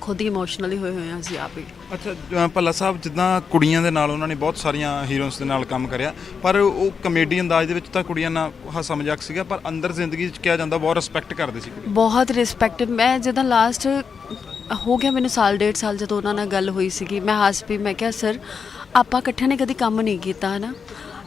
ਖੁਦ ਹੀ ਇਮੋਸ਼ਨਲੀ ਹੋਏ ਹੋਏ ਹਾਂ ਅਸੀਂ ਆਪ ਹੀ। ਅੱਛਾ ਭੱਲਾ ਸਾਹਿਬ ਜਿੱਦਾਂ ਕੁੜੀਆਂ ਦੇ ਨਾਲ ਉਹਨਾਂ ਨੇ ਬਹੁਤ ਸਾਰੀਆਂ ਹੀਰੋਇਨਸ ਦੇ ਨਾਲ ਕੰਮ ਕਰਿਆ ਪਰ ਉਹ ਕਮੇਡੀ ਅੰਦਾਜ਼ ਦੇ ਵਿੱਚ ਤਾਂ ਕੁੜੀਆਂ ਨਾਲ ਹਾਸਾ ਮਜ਼ਾਕ ਸੀਗਾ ਪਰ ਅੰਦਰ ਜ਼ਿੰਦਗੀ 'ਚ ਕਿਹਾ ਜਾਂਦਾ ਬਹੁਤ ਰਿਸਪੈਕਟ ਕਰਦੇ ਸੀ ਕੁੜੀ ਬਹੁਤ ਰਿਸਪੈਕਟ ਮੈਂ ਜਦੋਂ ਲਾਸਟ ਹੋ ਗਿਆ ਮੈਨੂੰ ਸਾਲ ਡੇਢ ਸਾਲ ਜਦੋਂ ਉਹਨਾਂ ਨਾਲ ਗੱਲ ਹੋਈ ਸੀਗੀ ਮੈਂ ਹੱਸ ਪਈ ਮੈਂ ਕਿਹਾ ਸਰ ਆਪਾਂ ਇਕੱਠਿਆਂ ਨੇ ਕਦੀ ਕੰਮ ਨਹੀਂ ਕੀਤਾ, ਹਨਾ?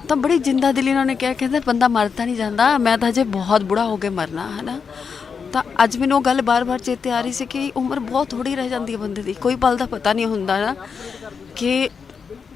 ਤਾਂ ਬੜੀ ਜਿੰਦਾ ਦਿਲੀ ਉਹਨਾਂ ਨੇ ਕਿਹਾ, ਕਹਿੰਦੇ ਬੰਦਾ ਮਰਦਾ ਨਹੀਂ ਜਾਂਦਾ, ਮੈਂ ਤਾਂ ਹਜੇ ਬਹੁਤ ਬੁੜਾ ਹੋ ਕੇ ਮਰਨਾ, ਹਨਾ? ਤਾਂ ਅੱਜ ਮੈਨੂੰ ਉਹ ਗੱਲ ਬਾਰ-ਬਾਰ ਚੇਤੇ ਆ ਰਹੀ ਸੀ ਕਿ ਉਮਰ ਬਹੁਤ ਥੋੜੀ ਰਹਿ ਜਾਂਦੀ ਹੈ ਬੰਦੇ ਦੀ, ਕੋਈ ਪਲ ਦਾ ਪਤਾ ਨਹੀਂ ਹੁੰਦਾ ਨਾ ਕਿ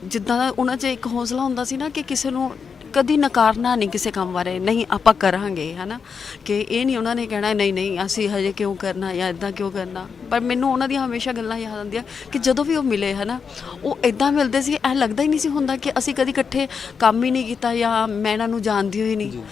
ਜਿੱਦਾਂ ਦਾ ਉਹਨਾਂ 'ਚ ਇੱਕ ਹੌਸਲਾ ਹੁੰਦਾ ਸੀ ਨਾ ਕਿ ਕਿਸੇ ਨੂੰ ਕਦੀ ਨਕਾਰਨਾ ਨਹੀਂ ਕਿਸੇ ਕੰਮ ਬਾਰੇ ਨਹੀਂ ਆਪਾਂ ਕਰਾਂਗੇ ਹਨਾ? ਕਿ ਇਹ ਨਹੀਂ ਉਹਨਾਂ ਨੇ ਕਹਿਣਾ ਨਹੀਂ ਨਹੀਂ ਅਸੀਂ ਹਜੇ ਕਿਉਂ ਕਰਨਾ ਜਾਂ ਇਦਾਂ ਕਿਉਂ ਕਰਨਾ? ਪਰ ਮੈਨੂੰ ਉਹਨਾਂ ਦੀਆਂ ਹਮੇਸ਼ਾ ਗੱਲਾਂ ਯਾਦ ਆਉਂਦੀਆਂ ਕਿ ਜਦੋਂ ਵੀ ਉਹ ਮਿਲੇ ਹਨਾ ਉਹ ਇਦਾਂ ਮਿਲਦੇ ਸੀ ਐ ਲੱਗਦਾ ਹੀ ਨਹੀਂ ਸੀ ਹੁੰਦਾ ਕਿ ਅਸੀਂ ਕਦੀ ਇਕੱਠੇ ਕੰਮ ਹੀ ਨਹੀਂ ਕੀਤਾ ਜਾਂ ਮੈਂ ਇਹਨਾਂ ਨੂੰ ਜਾਣਦੀ ਹੋਈ ਨਹੀਂ।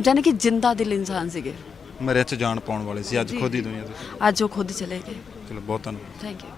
ਜਾਨੀ ਕਿ ਜਿੰਦਾ ਦਿਲ ਇਨਸਾਨ ਸੀਗੇ। ਮਰਿਆ ਚ ਜਾਨ ਪਾਉਣ ਵਾਲੇ ਸੀ ਅੱਜ ਖੁਦ ਹੀ ਦੁਨੀਆ ਦੇ ਅੱਜ ਉਹ ਖੁਦ ਚਲੇ ਗਏ। ਚਲੋ ਬਹੁਤ ਧੰਨਵਾਦ। ਥੈਂਕ ਯੂ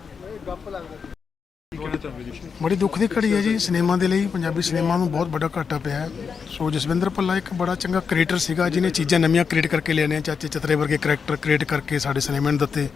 ਬੜੀ ਦੁੱਖ ਦੀ ਘੜੀ ਹੈ ਜੀ। ਸਿਨੇਮਾ ਦੇ ਲਈ ਪੰਜਾਬੀ ਸਿਨੇਮਾ ਨੂੰ ਬਹੁਤ ਵੱਡਾ ਘਾਟਾ ਪਿਆ ਹੈ। ਸੋ ਜਸਵਿੰਦਰ ਭੱਲਾ ਇੱਕ ਬੜਾ ਚੰਗਾ ਕ੍ਰੀਏਟਰ ਸੀਗਾ, ਜਿਹਨੇ ਚੀਜ਼ਾਂ ਨਵੀਆਂ ਕ੍ਰੀਏਟ ਕਰਕੇ ਲਿਆਉਣੀਆਂ ਚਾਚੇ ਚਤਰੇ ਵਰਗੇ ਕਰੈਕਟਰ ਕ੍ਰੀਏਟ ਕਰਕੇ ਸਾਡੇ ਸਿਨੇਮਾ ਨੂੰ ਦਿੱਤੇ।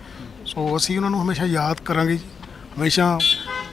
ਸੋ ਅਸੀਂ ਉਹਨਾਂ ਨੂੰ ਹਮੇਸ਼ਾ ਯਾਦ ਕਰਾਂਗੇ ਜੀ। ਹਮੇਸ਼ਾ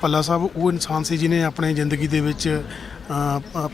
ਭੱਲਾ ਸਾਹਿਬ ਉਹ ਇਨਸਾਨ ਸੀ ਜਿਹਨੇ ਆਪਣੀ ਜ਼ਿੰਦਗੀ ਦੇ ਵਿੱਚ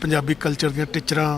ਪੰਜਾਬੀ ਕਲਚਰ ਦੀਆਂ ਟੀਚਰਾਂ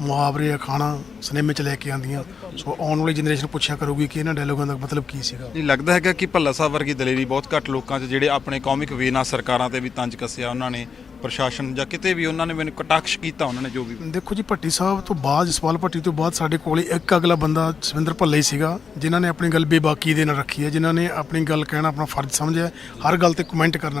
ਮੁਹਾਵਰੇ ਅਖਾਣਾ ਸਿਨੇਮੇ 'ਚ ਲੈ ਕੇ ਆਂਦੀਆਂ ਸੋ ਆਉਣ ਵਾਲੀ ਜਨਰੇਸ਼ਨ ਪੁੱਛਿਆ ਕਰੂਗੀ ਕਿ ਇਹਨਾਂ ਡਾਇਲੋਗਾਂ ਦਾ ਮਤਲਬ ਕੀ ਸੀਗਾ। ਨਹੀਂ ਲੱਗਦਾ ਹੈਗਾ ਕਿ ਭੱਲਾ ਸਾਹਿਬ ਵਰਗੀ ਦਲੇਰੀ ਬਹੁਤ ਘੱਟ ਲੋਕਾਂ 'ਚ ਜਿਹੜੇ ਆਪਣੇ ਕੌਮਿਕ ਵੇ ਨਾਲ ਸਰਕਾਰਾਂ ਤੇ ਵੀ ਤੰਜ ਕੱਸਿਆ ਉਹਨਾਂ ਨੇ ਪ੍ਰਸ਼ਾਸਨ ਜਾਂ ਕਿਤੇ ਵੀ ਉਹਨਾਂ ਨੇ ਮੈਨੂੰ ਕਟਾਕਸ਼ ਕੀਤਾ ਉਹਨਾਂ ਨੇ ਜੋ ਵੀ। ਦੇਖੋ ਜੀ ਭੱਟੀ ਸਾਹਿਬ ਤੋਂ ਬਾਅਦ ਜਸਪਾਲ ਭੱਟੀ ਤੋਂ ਬਾਅਦ ਸਾਡੇ ਕੋਲੇ ਇੱਕ ਅਗਲਾ ਬੰਦਾ ਸਵਿੰਦਰ ਭੱਲਾ ਹੀ ਸੀਗਾ ਜਿਨ੍ਹਾਂ ਨੇ ਆਪਣੀ ਗੱਲ ਬੇਬਾਕੀ ਦੇ ਨਾਲ ਰੱਖੀ ਹੈ ਜਿਨ੍ਹਾਂ ਨੇ ਆਪਣੀ ਗੱਲ ਕਹਿਣਾ ਆਪਣਾ ਫਰਜ਼ ਸਮਝਿਆ ਹਰ ਗੱਲ ਤੇ ਕਮੈਂਟ ਕਰਨਾ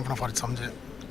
ਆਪਣਾ ਫਰਜ਼ ਸਮਝਿਆ।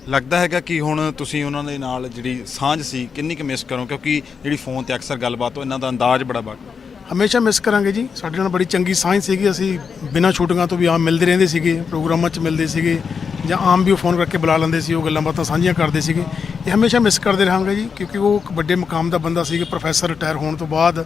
ਲੱਗਦਾ ਹੈਗਾ ਕਿ ਹੁਣ ਤੁਸੀਂ ਉਹਨਾਂ ਦੇ ਨਾਲ ਜਿਹੜੀ ਸਾਂਝ ਸੀ, ਕਿੰਨੀ ਕੁ ਮਿਸ ਕਰੋ ਕਿਉਂਕਿ ਜਿਹੜੀ ਫੋਨ ਤੇ ਅਕਸਰ ਗੱਲਬਾਤ ਹੋ ਇਹਨਾਂ ਦਾ ਅੰਦਾਜ਼ ਬੜਾ ਬਾਕੀ ਹਮੇਸ਼ਾ ਮਿਸ ਕਰਾਂਗੇ ਜੀ। ਸਾਡੇ ਨਾਲ ਬੜੀ ਚੰਗੀ ਸਾਂਝ ਸੀਗੀ। ਅਸੀਂ ਬਿਨਾਂ ਛੁੱਟੀਆਂ ਤੋਂ ਵੀ ਆਮ ਮਿਲਦੇ ਰਹਿੰਦੇ ਸੀਗੇ, ਪ੍ਰੋਗਰਾਮਾਂ 'ਚ ਮਿਲਦੇ ਸੀਗੇ ਜਾਂ ਆਮ ਵੀ ਉਹ ਫੋਨ ਕਰਕੇ ਬੁਲਾ ਲੈਂਦੇ ਸੀ, ਉਹ ਗੱਲਾਂ ਬਾਤਾਂ ਸਾਂਝੀਆਂ ਕਰਦੇ ਸੀਗੇ। ਇਹ ਹਮੇਸ਼ਾ ਮਿਸ ਕਰਦੇ ਰਹਾਂਗੇ ਜੀ, ਕਿਉਂਕਿ ਉਹ ਇੱਕ ਵੱਡੇ ਮੁਕਾਮ ਦਾ ਬੰਦਾ ਸੀਗਾ ਪ੍ਰੋਫੈਸਰ ਰਿਟਾਇਰ ਹੋਣ ਤੋਂ ਬਾਅਦ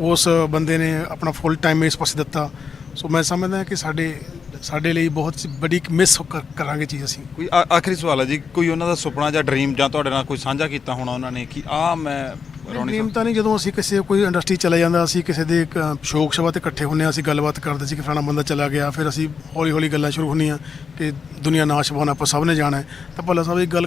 ਉਸ ਬੰਦੇ ਨੇ ਆਪਣਾ ਫੁੱਲ ਟਾਈਮ ਇਸ ਪਾਸੇ ਦਿੱਤਾ। ਸੋ ਮੈਂ ਸਮਝਦਾ ਕਿ ਸਾਡੇ ਸਾਡੇ ਲਈ ਬਹੁਤ ਵੱਡੀ ਮਿਸ ਕਰਾਂਗੇ ਚੀਜ਼ ਅਸੀਂ। ਕੋਈ ਆ- ਆਖਰੀ ਸਵਾਲ ਹੈ ਜੀ, ਕੋਈ ਉਹਨਾਂ ਦਾ ਸੁਪਨਾ ਜਾਂ ਡ੍ਰੀਮ ਜਾਂ ਤੁਹਾਡੇ ਨਾਲ ਕੋਈ ਸਾਂਝਾ ਕੀਤਾ ਹੋਣਾ ਉਹਨਾਂ ਨੇ ਕਿ ਆ ਮੈਂ ਰੌਣੀ ਡ੍ਰੀਮ ਤਾਂ ਨਹੀਂ ਜਦੋਂ ਅਸੀਂ ਕਿਸੇ ਕੋਈ ਇੰਡਸਟਰੀ ਚਲਾ ਜਾਂਦਾ ਅਸੀਂ ਕਿਸੇ ਦੇ ਇੱਕ, ਅ, ਸ਼ੌਕ ਸਭਾ ਤੇ ਇਕੱਠੇ ਹੁੰਨੇ ਹਾਂ ਅਸੀਂ ਗੱਲਬਾਤ ਕਰਦੇ ਸੀ ਕਿ ਫਲਾਣਾ ਬੰਦਾ ਚਲਾ ਗਿਆ ਫਿਰ ਅਸੀਂ ਹੌਲੀ ਹੌਲੀ ਗੱਲਾਂ ਸ਼ੁਰੂ ਹੁੰਦੀਆਂ ਕਿ ਦੁਨੀਆ ਨਾਸ਼ ਹੋਣਾ ਆਪਾਂ ਸਭ ਨੇ ਜਾਣਾ ਹੈ। ਤਾਂ ਭੱਲਾ ਸਾਹਿਬ ਇੱਕ ਗੱਲ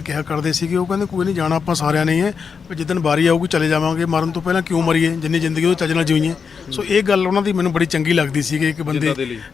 ਕਿਹਾ ਕਰਦੇ ਸੀ ਕਿ ਉਹ ਕਹਿੰਦੇ ਕੋਈ ਨਹੀਂ ਜਾਣਾ ਆਪਾਂ ਸਾਰਿਆਂ ਨੇ ਹੀ ਹੈ ਪਰ ਜਿੱਦਣ ਵਾਰੀ ਆਊਗੀ ਚਲੇ ਜਾਵਾਂਗੇ ਮਰਨ ਤੋਂ ਪਹਿਲਾਂ ਕਿਉਂ ਮਰੀਏ? ਜਿੰਨੀ ਜ਼ਿੰਦਗੀ ਉਹ ਚੱਜ ਨਾਲ ਜਿਉਈਏ ਸੋ ਇਹ ਗੱਲ ਉਹਨਾਂ ਦੀ ਮੈਨੂੰ ਬੜੀ ਚੰਗੀ ਲੱਗਦੀ ਸੀ ਕਿ ਇੱਕ ਬੰਦੇ।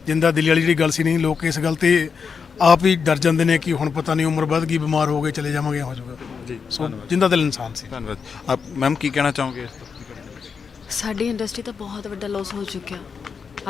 ਜਿੰਦਾ ਦਿਲੀ ਵਾਲੀ ਜਿਹੜੀ ਗੱਲ ਸੀ ਨਹੀਂ ਲੋਕ ਇਸ ਗੱਲ ਤੇ ਆਪ ਹੀ ਡਰ ਜਾਂਦੇ ਨੇ ਕਿ ਹੁਣ ਪਤਾ ਨਹੀਂ ਉਮਰ ਵੱਧ ਗਈ ਬਿਮਾਰ ਹੋ ਗਏ ਚਲੇ ਜਾਵਾਂਗੇ ਹੋ ਜਾਊਗਾ। ਜੀ ਸੋ ਜਿੰਦਾ ਦਿਲ ਇਨਸਾਨ ਸੀ। ਧੰਨਵਾਦ। ਆਪ ਮੈਮ ਕੀ ਕਹਿਣਾ ਚਾਹੋਗੇ ਇਸ ਤੋਂ ਸਾਡੀ ਇੰਡਸਟਰੀ ਦਾ ਬਹੁਤ ਵੱਡਾ ਲਾਸ ਹੋ ਚੁੱਕਿਆ।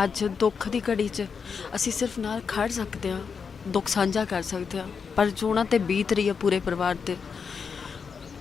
ਅੱਜ ਦੁੱਖ ਦੀ ਘੜੀ 'ਚ ਅਸੀਂ ਸਿਰਫ ਨਾਲ ਖੜ ਸਕਦੇ ਹਾਂ ਦੁੱਖ ਸਾਂਝਾ ਕਰ ਸਕਦੇ ਹਾਂ ਪਰ ਜੋ ਉਹਨਾਂ ਤੇ ਬੀਤ ਰਹੀ ਹੈ ਪੂਰੇ ਪਰਿਵਾਰ ਤੇ।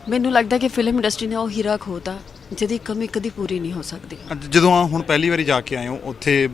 ਮੈਨੂੰ ਲੱਗਦਾ ਕਿ ਫਿਲਮ ਇੰਡਸਟਰੀ ਨੇ ਉਹ ਹੀਰਾ ਖੋਤਾ ਜਿਹਦੀ ਕਮੀ ਕਦੀ ਪੂਰੀ ਨਹੀਂ ਹੋ ਸਕਦੀ। ਅੱਜ ਜਦੋਂ ਆ ਹੁਣ ਪਹਿਲੀ ਵਾਰੀ ਜਾ ਕੇ ਆਏ ਹੋ ਉੱਥੇ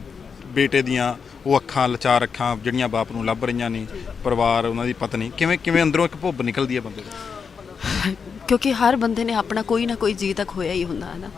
ਬੇਟੇ ਦੀਆਂ ਉਹ ਅੱਖਾਂ ਲਚਾਰ ਅੱਖਾਂ ਜਿਹੜੀਆਂ ਬਾਪ ਨੂੰ ਲੱਭ ਰਹੀਆਂ ਨੇ ਪਰਿਵਾਰ ਉਹਨਾਂ ਦੀ ਪਤਨੀ ਕਿਵੇਂ ਕਿਵੇਂ ਅੰਦਰੋਂ ਇੱਕ ਭੁੱਬ ਨਿਕਲਦੀ ਹੈ ਬੰਦੇ ਦੀ? ਕਿਉਂਕਿ ਹਰ ਬੰਦੇ ਨੇ ਆਪਣਾ ਕੋਈ ਨਾ ਕੋਈ ਜੀ ਤੱਕ ਹੋਇਆ ਹੀ ਹੁੰਦਾ ਹੈ ਨਾ।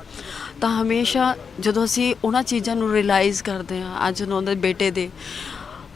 ਤਾਂ ਹਮੇਸ਼ਾ ਜਦੋਂ ਅਸੀਂ ਉਹਨਾਂ ਚੀਜ਼ਾਂ ਨੂੰ ਰਿਅਲਾਈਜ਼ ਕਰਦੇ ਹਾਂ ਅੱਜ ਉਹਨਾਂ ਦੇ ਬੇਟੇ ਦੇ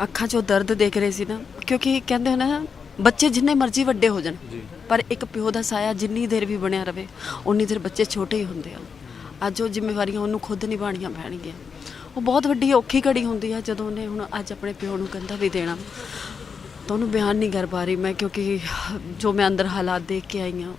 ਅੱਖਾਂ 'ਚੋਂ ਦਰਦ ਦੇਖ ਰਹੇ ਸੀ ਨਾ ਕਿਉਂਕਿ ਕਹਿੰਦੇ ਹੋ ਨਾ ਬੱਚੇ ਜਿੰਨੇ ਮਰਜ਼ੀ ਵੱਡੇ ਹੋ ਜਾਣ ਪਰ ਇੱਕ ਪਿਓ ਦਾ ਸਾਇਆ ਜਿੰਨੀ ਦੇਰ ਵੀ ਬਣਿਆ ਰਵੇ ਉਨੀ ਦੇਰ ਬੱਚੇ ਛੋਟੇ ਹੀ ਹੁੰਦੇ ਆ। ਅੱਜ ਉਹ ਜ਼ਿੰਮੇਵਾਰੀਆਂ ਉਹਨੂੰ ਖੁਦ ਨਿਭਾਉਣੀਆਂ ਪੈਣਗੀਆਂ। ਉਹ ਬਹੁਤ ਵੱਡੀ ਔਖੀ ਘੜੀ ਹੁੰਦੀ ਆ ਜਦੋਂ ਉਹਨੇ ਹੁਣ ਅੱਜ ਆਪਣੇ ਪਿਓ ਨੂੰ ਕੰਧਾ ਵੀ ਦੇਣਾ। ਤਾਂ ਉਹਨੂੰ ਬਿਆਨ ਨਹੀਂ ਕਰ ਪਾ ਰਹੀ ਮੈਂ ਕਿਉਂਕਿ ਜੋ ਮੈਂ ਅੰਦਰ ਹਾਲਾਤ ਦੇਖ ਕੇ ਆਈ ਹਾਂ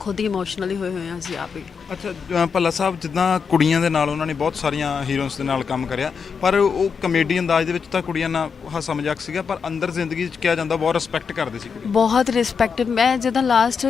ਖੁਦ ਹੀ ਇਮੋਸ਼ਨਲੀ ਹੋਏ ਹੋਏ ਹਾਂ ਅਸੀਂ ਆਪ ਹੀ। ਅੱਛਾ ਭੱਲਾ ਸਾਹਿਬ ਜਿੱਦਾਂ ਕੁੜੀਆਂ ਦੇ ਨਾਲ ਉਹਨਾਂ ਨੇ ਬਹੁਤ ਸਾਰੀਆਂ ਹੀਰੋਇਨਸ ਦੇ ਨਾਲ ਕੰਮ ਕਰਿਆ ਪਰ ਉਹ ਕਮੇਡੀ ਅੰਦਾਜ਼ ਦੇ ਵਿੱਚ ਤਾਂ ਕੁੜੀਆਂ ਨਾਲ ਹਾਸਾ ਮਜ਼ਾਕ ਸੀਗਾ ਪਰ ਅੰਦਰ ਜ਼ਿੰਦਗੀ 'ਚ ਕਿਹਾ ਜਾਂਦਾ ਬਹੁਤ ਰਿਸਪੈਕਟ ਕਰਦੇ ਸੀ ਕੁੜੀ ਬਹੁਤ ਰਿਸਪੈਕਟ ਮੈਂ ਜਦੋਂ ਲਾਸਟ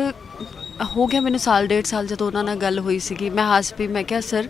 ਹੋ ਗਿਆ ਮੈਨੂੰ ਸਾਲ ਡੇਢ ਸਾਲ ਜਦੋਂ ਉਹਨਾਂ ਨਾਲ ਗੱਲ ਹੋਈ ਸੀਗੀ ਮੈਂ ਹੱਸ ਪਈ ਮੈਂ ਕਿਹਾ ਸਰ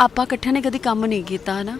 ਆਪਾਂ ਇਕੱਠਿਆਂ ਨੇ ਕਦੀ ਕੰਮ ਨਹੀਂ ਕੀਤਾ ਹੈ ਨਾ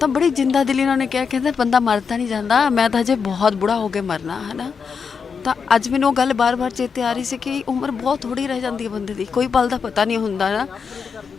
ਤਾਂ ਬੜੀ ਜਿੰਦਾ ਦਿਲੀ ਉਹਨਾਂ ਨੇ ਕਿਹਾ, ਕਹਿੰਦੇ ਬੰਦਾ ਮਰਦਾ ਨਹੀਂ ਜਾਂਦਾ, ਮੈਂ ਤਾਂ ਹਜੇ ਬਹੁਤ ਬੁੜਾ ਹੋ ਕੇ ਮਰਨਾ ਹੈ ਨਾ ਤਾਂ ਅੱਜ ਮੈਨੂੰ ਉਹ ਗੱਲ ਬਾਰ-ਬਾਰ ਚੇਤੇ ਆ ਰਹੀ ਸੀ ਕਿ ਉਮਰ ਬਹੁਤ ਥੋੜੀ ਰਹਿ ਜਾਂਦੀ ਹੈ ਬੰਦੇ ਦੀ। ਕੋਈ ਪਲ ਦਾ ਪਤਾ ਨਹੀਂ ਹੁੰਦਾ ਨਾ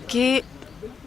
ਕਿ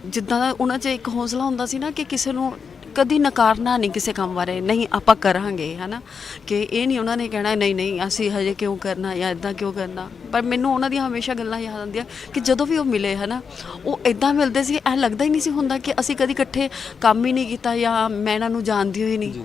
ਜਿੱਦਾਂ ਦਾ ਉਹਨਾਂ 'ਚ ਇੱਕ ਹੌਸਲਾ ਹੁੰਦਾ ਸੀ ਨਾ ਕਿ ਕਿਸੇ ਨੂੰ ਕਦੀ ਨਕਾਰਨਾ ਨਹੀਂ ਕਿਸੇ ਕੰਮ ਬਾਰੇ ਨਹੀਂ ਆਪਾਂ ਕਰਾਂਗੇ ਹਨਾ? ਕਿ ਇਹ ਨਹੀਂ ਉਹਨਾਂ ਨੇ ਕਹਿਣਾ ਨਹੀਂ ਨਹੀਂ ਅਸੀਂ ਹਜੇ ਕਿਉਂ ਕਰਨਾ ਜਾਂ ਇਦਾਂ ਕਿਉਂ ਕਰਨਾ? ਪਰ ਮੈਨੂੰ ਉਹਨਾਂ ਦੀਆਂ ਹਮੇਸ਼ਾ ਗੱਲਾਂ ਯਾਦ ਆਉਂਦੀਆਂ ਕਿ ਜਦੋਂ ਵੀ ਉਹ ਮਿਲੇ ਹਨਾ ਉਹ ਇਦਾਂ ਮਿਲਦੇ ਸੀ ਐ ਲੱਗਦਾ ਹੀ ਨਹੀਂ ਸੀ ਹੁੰਦਾ ਕਿ ਅਸੀਂ ਕਦੀ ਇਕੱਠੇ ਕੰਮ ਹੀ ਨਹੀਂ ਕੀਤਾ ਜਾਂ ਮੈਂ ਇਹਨਾਂ ਨੂੰ ਜਾਣਦੀ ਹੋਈ ਨਹੀਂ।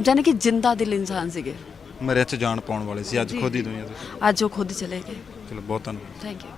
ਜਾਨੀ ਕਿ ਜਿੰਦਾ ਦਿਲ ਇਨਸਾਨ ਸੀਗੇ। ਮਰਿਆ 'ਚ ਜਾਣ ਪਾਉਣ ਵਾਲੇ ਸੀ ਅੱਜ ਖੁਦ ਹੀ। ਦੁਨੀਆ ਤੋਂ ਅੱਜ ਉਹ ਖੁਦ ਚਲੇ ਗਏ। ਚਲੋ ਬਹੁਤ ਧੰਨਵਾਦ। ਥੈਂਕ ਯੂ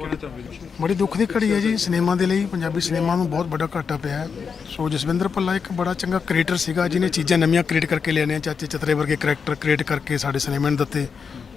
ਕਹਿਣਾ ਚਾਹੋਗੇ ਜੀ? ਬੜੀ ਦੁੱਖ ਦੀ ਘੜੀ ਹੈ ਜੀ ਸਿਨੇਮਾ ਦੇ ਲਈ ਪੰਜਾਬੀ ਸਿਨੇਮਾ ਨੂੰ ਬਹੁਤ ਵੱਡਾ ਘਾਟਾ ਪਿਆ ਹੈ ਸੋ ਜਸਵਿੰਦਰ ਭੱਲਾ ਇੱਕ ਬੜਾ ਚੰਗਾ ਕ੍ਰੀਏਟਰ ਸੀਗਾ, ਜਿਹਨੇ ਚੀਜ਼ਾਂ ਨਵੀਆਂ ਕ੍ਰੀਏਟ ਕਰਕੇ ਲਿਆਣੇ ਚਾਚੇ ਚਤਰੇ ਵਰਗੇ ਕਰੈਕਟਰ ਕ੍ਰੀਏਟ ਕਰਕੇ ਸਾਡੇ ਸਿਨੇਮੇ ਨੂੰ ਦਿੱਤੇ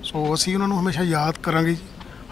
ਸੋ ਅਸੀਂ ਉਹਨਾਂ ਨੂੰ ਹਮੇਸ਼ਾ ਯਾਦ ਕਰਾਂਗੇ ਜੀ।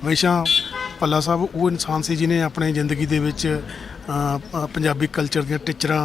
ਹਮੇਸ਼ਾ ਭੱਲਾ ਸਾਹਿਬ ਉਹ ਇਨਸਾਨ ਸੀ ਜਿਨੇ ਆਪਣੀ ਜ਼ਿੰਦਗੀ ਦੇ ਵਿੱਚ ਪੰਜਾਬੀ ਕਲਚਰ ਦੀਆਂ ਟੀਚਰਾਂ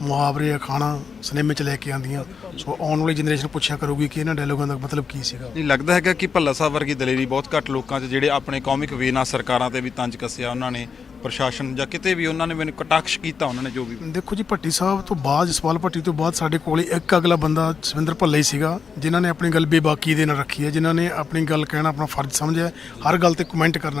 ਮੁਹਾਵਰੇ ਅਖਾਣਾ ਸਿਨੇਮੇ 'ਚ ਲੈ ਕੇ ਆਂਦੀਆਂ ਸੋ ਆਉਣ ਵਾਲੀ ਜਨਰੇਸ਼ਨ ਪੁੱਛਿਆ ਕਰੂਗੀ ਕਿ ਇਹਨਾਂ ਡਾਇਲੋਗਾਂ ਦਾ ਮਤਲਬ ਕੀ ਸੀਗਾ। ਨਹੀਂ ਲੱਗਦਾ ਹੈਗਾ ਕਿ ਭੱਲਾ ਸਾਹਿਬ ਵਰਗੀ ਦਲੇਰੀ ਬਹੁਤ ਘੱਟ ਲੋਕਾਂ 'ਚ ਜਿਹੜੇ ਆਪਣੇ ਕੌਮਿਕ ਵੇ ਨਾਲ ਸਰਕਾਰਾਂ ਤੇ ਵੀ ਤੰਜ ਕੱਸਿਆ ਉਹਨਾਂ ਨੇ ਪ੍ਰਸ਼ਾਸਨ ਜਾਂ ਕਿਤੇ ਵੀ ਉਹਨਾਂ ਨੇ ਮੈਨੂੰ ਕਟਾਕਸ਼ ਕੀਤਾ ਉਹਨਾਂ ਨੇ ਜੋ ਵੀ। ਦੇਖੋ ਜੀ ਭੱਟੀ ਸਾਹਿਬ ਤੋਂ ਬਾਅਦ ਜਸਪਾਲ ਭੱਟੀ ਤੋਂ ਬਾਅਦ ਸਾਡੇ ਕੋਲੇ ਇੱਕ ਅਗਲਾ ਬੰਦਾ ਸਵਿੰਦਰ ਭੱਲਾ ਹੀ ਸੀਗਾ ਜਿਨ੍ਹਾਂ ਨੇ ਆਪਣੀ ਗੱਲ ਬੇਬਾਕੀ ਦੇ ਨਾਲ ਰੱਖੀ ਹੈ ਜਿਨ੍ਹਾਂ ਨੇ ਆਪਣੀ ਗੱਲ ਕਹਿਣਾ ਆਪਣਾ ਫਰਜ਼ ਸਮਝਿਆ ਹਰ ਗੱਲ ਤੇ ਕਮੈਂਟ ਕਰਨਾ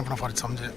ਆਪਣਾ ਫਰਜ਼ ਸਮਝਿਆ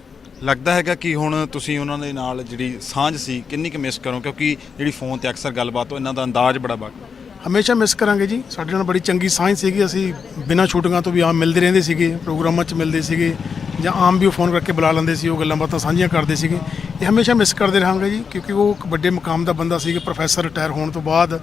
ਲੱਗਦਾ ਹੈਗਾ ਕਿ ਹੁਣ ਤੁਸੀਂ ਉਹਨਾਂ ਦੇ ਨਾਲ ਜਿਹੜੀ ਸਾਂਝ ਸੀ, ਕਿੰਨੀ ਕੁ ਮਿਸ ਕਰੋ ਕਿਉਂਕਿ ਜਿਹੜੀ ਫੋਨ ਤੇ ਅਕਸਰ ਗੱਲਬਾਤ ਹੋ ਇਹਨਾਂ ਦਾ ਅੰਦਾਜ਼ ਬੜਾ ਬਾਕੀ ਹਮੇਸ਼ਾ ਮਿਸ ਕਰਾਂਗੇ ਜੀ। ਸਾਡੇ ਨਾਲ ਬੜੀ ਚੰਗੀ ਸਾਂਝ ਸੀਗੀ। ਅਸੀਂ ਬਿਨਾਂ ਛੁੱਟੀਆਂ ਤੋਂ ਵੀ ਆਮ ਮਿਲਦੇ ਰਹਿੰਦੇ ਸੀਗੇ, ਪ੍ਰੋਗਰਾਮਾਂ 'ਚ ਮਿਲਦੇ ਸੀਗੇ ਜਾਂ ਆਮ ਵੀ ਉਹ ਫੋਨ ਕਰਕੇ ਬੁਲਾ ਲੈਂਦੇ ਸੀ, ਉਹ ਗੱਲਾਂ ਬਾਤਾਂ ਸਾਂਝੀਆਂ ਕਰਦੇ ਸੀਗੇ। ਇਹ ਹਮੇਸ਼ਾ ਮਿਸ ਕਰਦੇ ਰਹਾਂਗੇ ਜੀ, ਕਿਉਂਕਿ ਉਹ ਇੱਕ ਵੱਡੇ ਮੁਕਾਮ ਦਾ ਬੰਦਾ ਸੀਗਾ। ਪ੍ਰੋਫੈਸਰ ਰਿਟਾਇਰ ਹੋਣ ਤੋਂ ਬਾਅਦ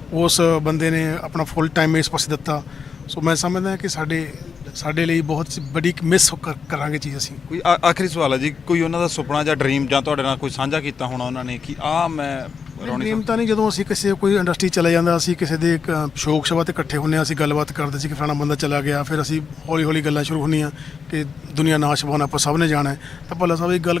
ਉਸ ਬੰਦੇ ਨੇ ਆਪਣਾ ਫੁੱਲ ਟਾਈਮ ਇਸ ਪਾਸੇ ਦਿੱਤਾ। ਸੋ ਮੈਂ ਸਮਝਦਾ ਕਿ ਸਾਡੇ ਸਾਡੇ ਲਈ ਬਹੁਤ ਵੱਡੀ ਮਿਸ ਕਰਾਂਗੇ ਚੀਜ਼ ਅਸੀਂ। ਕੋਈ ਆ- ਆਖਰੀ ਸਵਾਲ ਹੈ ਜੀ, ਕੋਈ ਉਹਨਾਂ ਦਾ ਸੁਪਨਾ ਜਾਂ ਡ੍ਰੀਮ ਜਾਂ ਤੁਹਾਡੇ ਨਾਲ ਕੋਈ ਸਾਂਝਾ ਕੀਤਾ ਹੋਣਾ ਉਹਨਾਂ ਨੇ ਕਿ ਆ ਮੈਂ ਡ੍ਰੀਮ ਤਾਂ ਨਹੀਂ ਜਦੋਂ ਅਸੀਂ ਕਿਸੇ ਕੋਈ ਇੰਡਸਟਰੀ ਚਲੇ ਜਾਂਦਾ ਅਸੀਂ ਕਿਸੇ ਦੇ ਇੱਕ, ਸ਼ੋਕ ਸਭਾ ਤੇ ਇਕੱਠੇ ਹੁੰਨੇ ਅਸੀਂ ਗੱਲਬਾਤ ਕਰਦੇ ਸੀ ਕਿ ਫਲਾਣਾ ਬੰਦਾ ਚਲਾ ਗਿਆ ਫਿਰ ਅਸੀਂ ਹੌਲੀ ਹੌਲੀ ਗੱਲਾਂ ਸ਼ੁਰੂ ਹੁੰਦੀਆਂ ਕਿ ਦੁਨੀਆ ਨਾਸ਼ ਪਾਉਣ ਆਪਾਂ ਸਭ ਨੇ ਜਾਣਾ ਹੈ। ਤਾਂ ਭੱਲਾ ਸਾਹਿਬ ਇਹ ਗੱਲ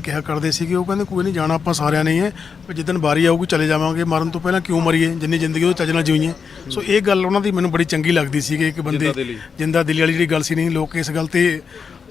ਕਿਹਾ ਕਰਦੇ ਸੀ ਕਿ ਉਹ ਕਹਿੰਦੇ ਕੋਈ ਨਹੀਂ ਜਾਣਾ ਆਪਾਂ ਸਾਰਿਆਂ ਨੇ ਹੀ ਹੈ ਪਰ ਜਿੱਦਣ ਵਾਰੀ ਆਊਗੀ ਚਲੇ ਜਾਵਾਂਗੇ ਮਰਨ ਤੋਂ ਪਹਿਲਾਂ ਕਿਉਂ ਮਰੀਏ? ਜਿੰਨੀ ਜ਼ਿੰਦਗੀ ਉਹ ਚੱਜ ਨਾਲ ਸੋ ਇਹ ਗੱਲ ਉਹਨਾਂ ਦੀ ਮੈਨੂੰ ਬੜੀ ਚੰਗੀ ਲੱਗਦੀ ਸੀ ਕਿ ਇੱਕ ਬੰਦੇ। ਜਿੰਦਾ ਦਿਲੀ ਵਾਲੀ ਜਿਹੜੀ ਗੱਲ ਸੀ ਨਹੀਂ ਲੋਕ ਇਸ ਗੱਲ ਤੇ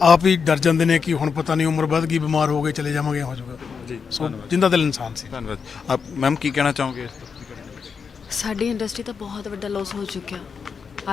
ਆਪ ਹੀ ਡਰ ਜਾਂਦੇ ਨੇ ਕਿ ਹੁਣ ਪਤਾ ਨਹੀਂ ਉਮਰ ਵੱਧ ਗਈ ਬਿਮਾਰ ਹੋ ਗਏ ਚਲੇ ਜਾਵਾਂਗੇ ਹੋ ਜਾਊਗਾ ਜੀ ਸੋ ਜਿੰਦਾ ਦਿਲ ਇਨਸਾਨ ਸੀ। ਧੰਨਵਾਦ ਆਪ ਮੈਮ ਕੀ ਕਹਿਣਾ ਚਾਹੋਗੇ ਇਸ ਸਾਡੀ ਇੰਡਸਟਰੀ ਤਾਂ ਬਹੁਤ ਵੱਡਾ ਲਾਸ ਹੋ ਚੁੱਕਿਆ।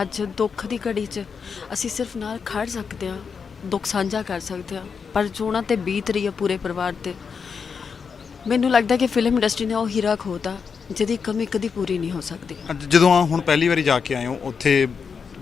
ਅੱਜ ਦੁੱਖ ਦੀ ਘੜੀ 'ਚ ਅਸੀਂ ਸਿਰਫ ਨਾਲ ਖੜ ਸਕਦੇ ਹਾਂ ਦੁੱਖ ਸਾਂਝਾ ਕਰ ਸਕਦੇ ਹਾਂ ਪਰ ਜੋ ਉਹਨਾਂ ਤੇ ਬੀਤ ਰਹੀ ਹੈ ਪੂਰੇ ਪਰਿਵਾਰ ਤੇ। ਮੈਨੂੰ ਲੱਗਦਾ ਕਿ ਫਿਲਮ ਇੰਡਸਟਰੀ ਨੇ ਉਹ ਹੀਰਾ ਖੋਤਾ ਜਿਹਦੀ ਕਮੀ ਕਦੀ ਪੂਰੀ ਨਹੀਂ ਹੋ ਸਕਦੀ। ਅੱਜ ਜਦੋਂ ਆ ਹੁਣ ਪਹਿਲੀ ਵਾਰੀ ਜਾ ਕੇ ਆਏ ਹੋ ਉੱਥੇ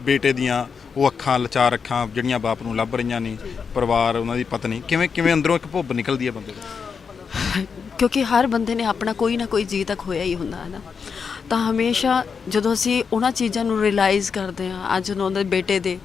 ਬੇਟੇ ਦੀਆਂ ਉਹ ਅੱਖਾਂ ਲਚਾਰ ਅੱਖਾਂ ਜਿਹੜੀਆਂ ਬਾਪ ਨੂੰ ਲੱਭ ਰਹੀਆਂ ਨੇ ਪਰਿਵਾਰ ਉਹਨਾਂ ਦੀ ਪਤਨੀ ਕਿਵੇਂ ਕਿਵੇਂ ਅੰਦਰੋਂ ਇੱਕ ਭੁੱਬ ਨਿਕਲਦੀ ਹੈ ਬੰਦੇ ਦੀ? ਕਿਉਂਕਿ ਹਰ ਬੰਦੇ ਨੇ ਆਪਣਾ ਕੋਈ ਨਾ ਕੋਈ ਜੀ ਤੱਕ ਹੋਇਆ ਹੀ ਹੁੰਦਾ ਹੈ ਨਾ? ਤਾਂ ਹਮੇਸ਼ਾ ਜਦੋਂ ਅਸੀਂ ਉਹਨਾਂ ਚੀਜ਼ਾਂ ਨੂੰ ਰਿਅਲਾਈਜ਼ ਕਰਦੇ ਹਾਂ ਅੱਜ ਉਹਨਾਂ ਦੇ ਬੇਟੇ ਦੇ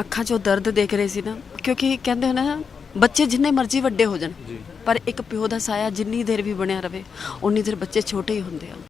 ਅੱਖਾਂ 'ਚੋਂ ਦਰਦ ਦੇਖ ਰਹੇ ਸੀ ਨਾ ਕਿਉਂਕਿ ਕਹਿੰਦੇ ਹੋ ਨਾ ਬੱਚੇ ਜਿੰਨੇ ਮਰਜ਼ੀ ਵੱਡੇ ਹੋ ਜਾਣ ਪਰ ਇੱਕ ਪਿਓ ਦਾ ਸਾਇਆ ਜਿੰਨੀ ਦੇਰ ਵੀ ਬਣਿਆ ਰਵੇ ਉਨੀ ਦੇਰ ਬੱਚੇ ਛੋਟੇ ਹੀ ਹੁੰਦੇ ਆ।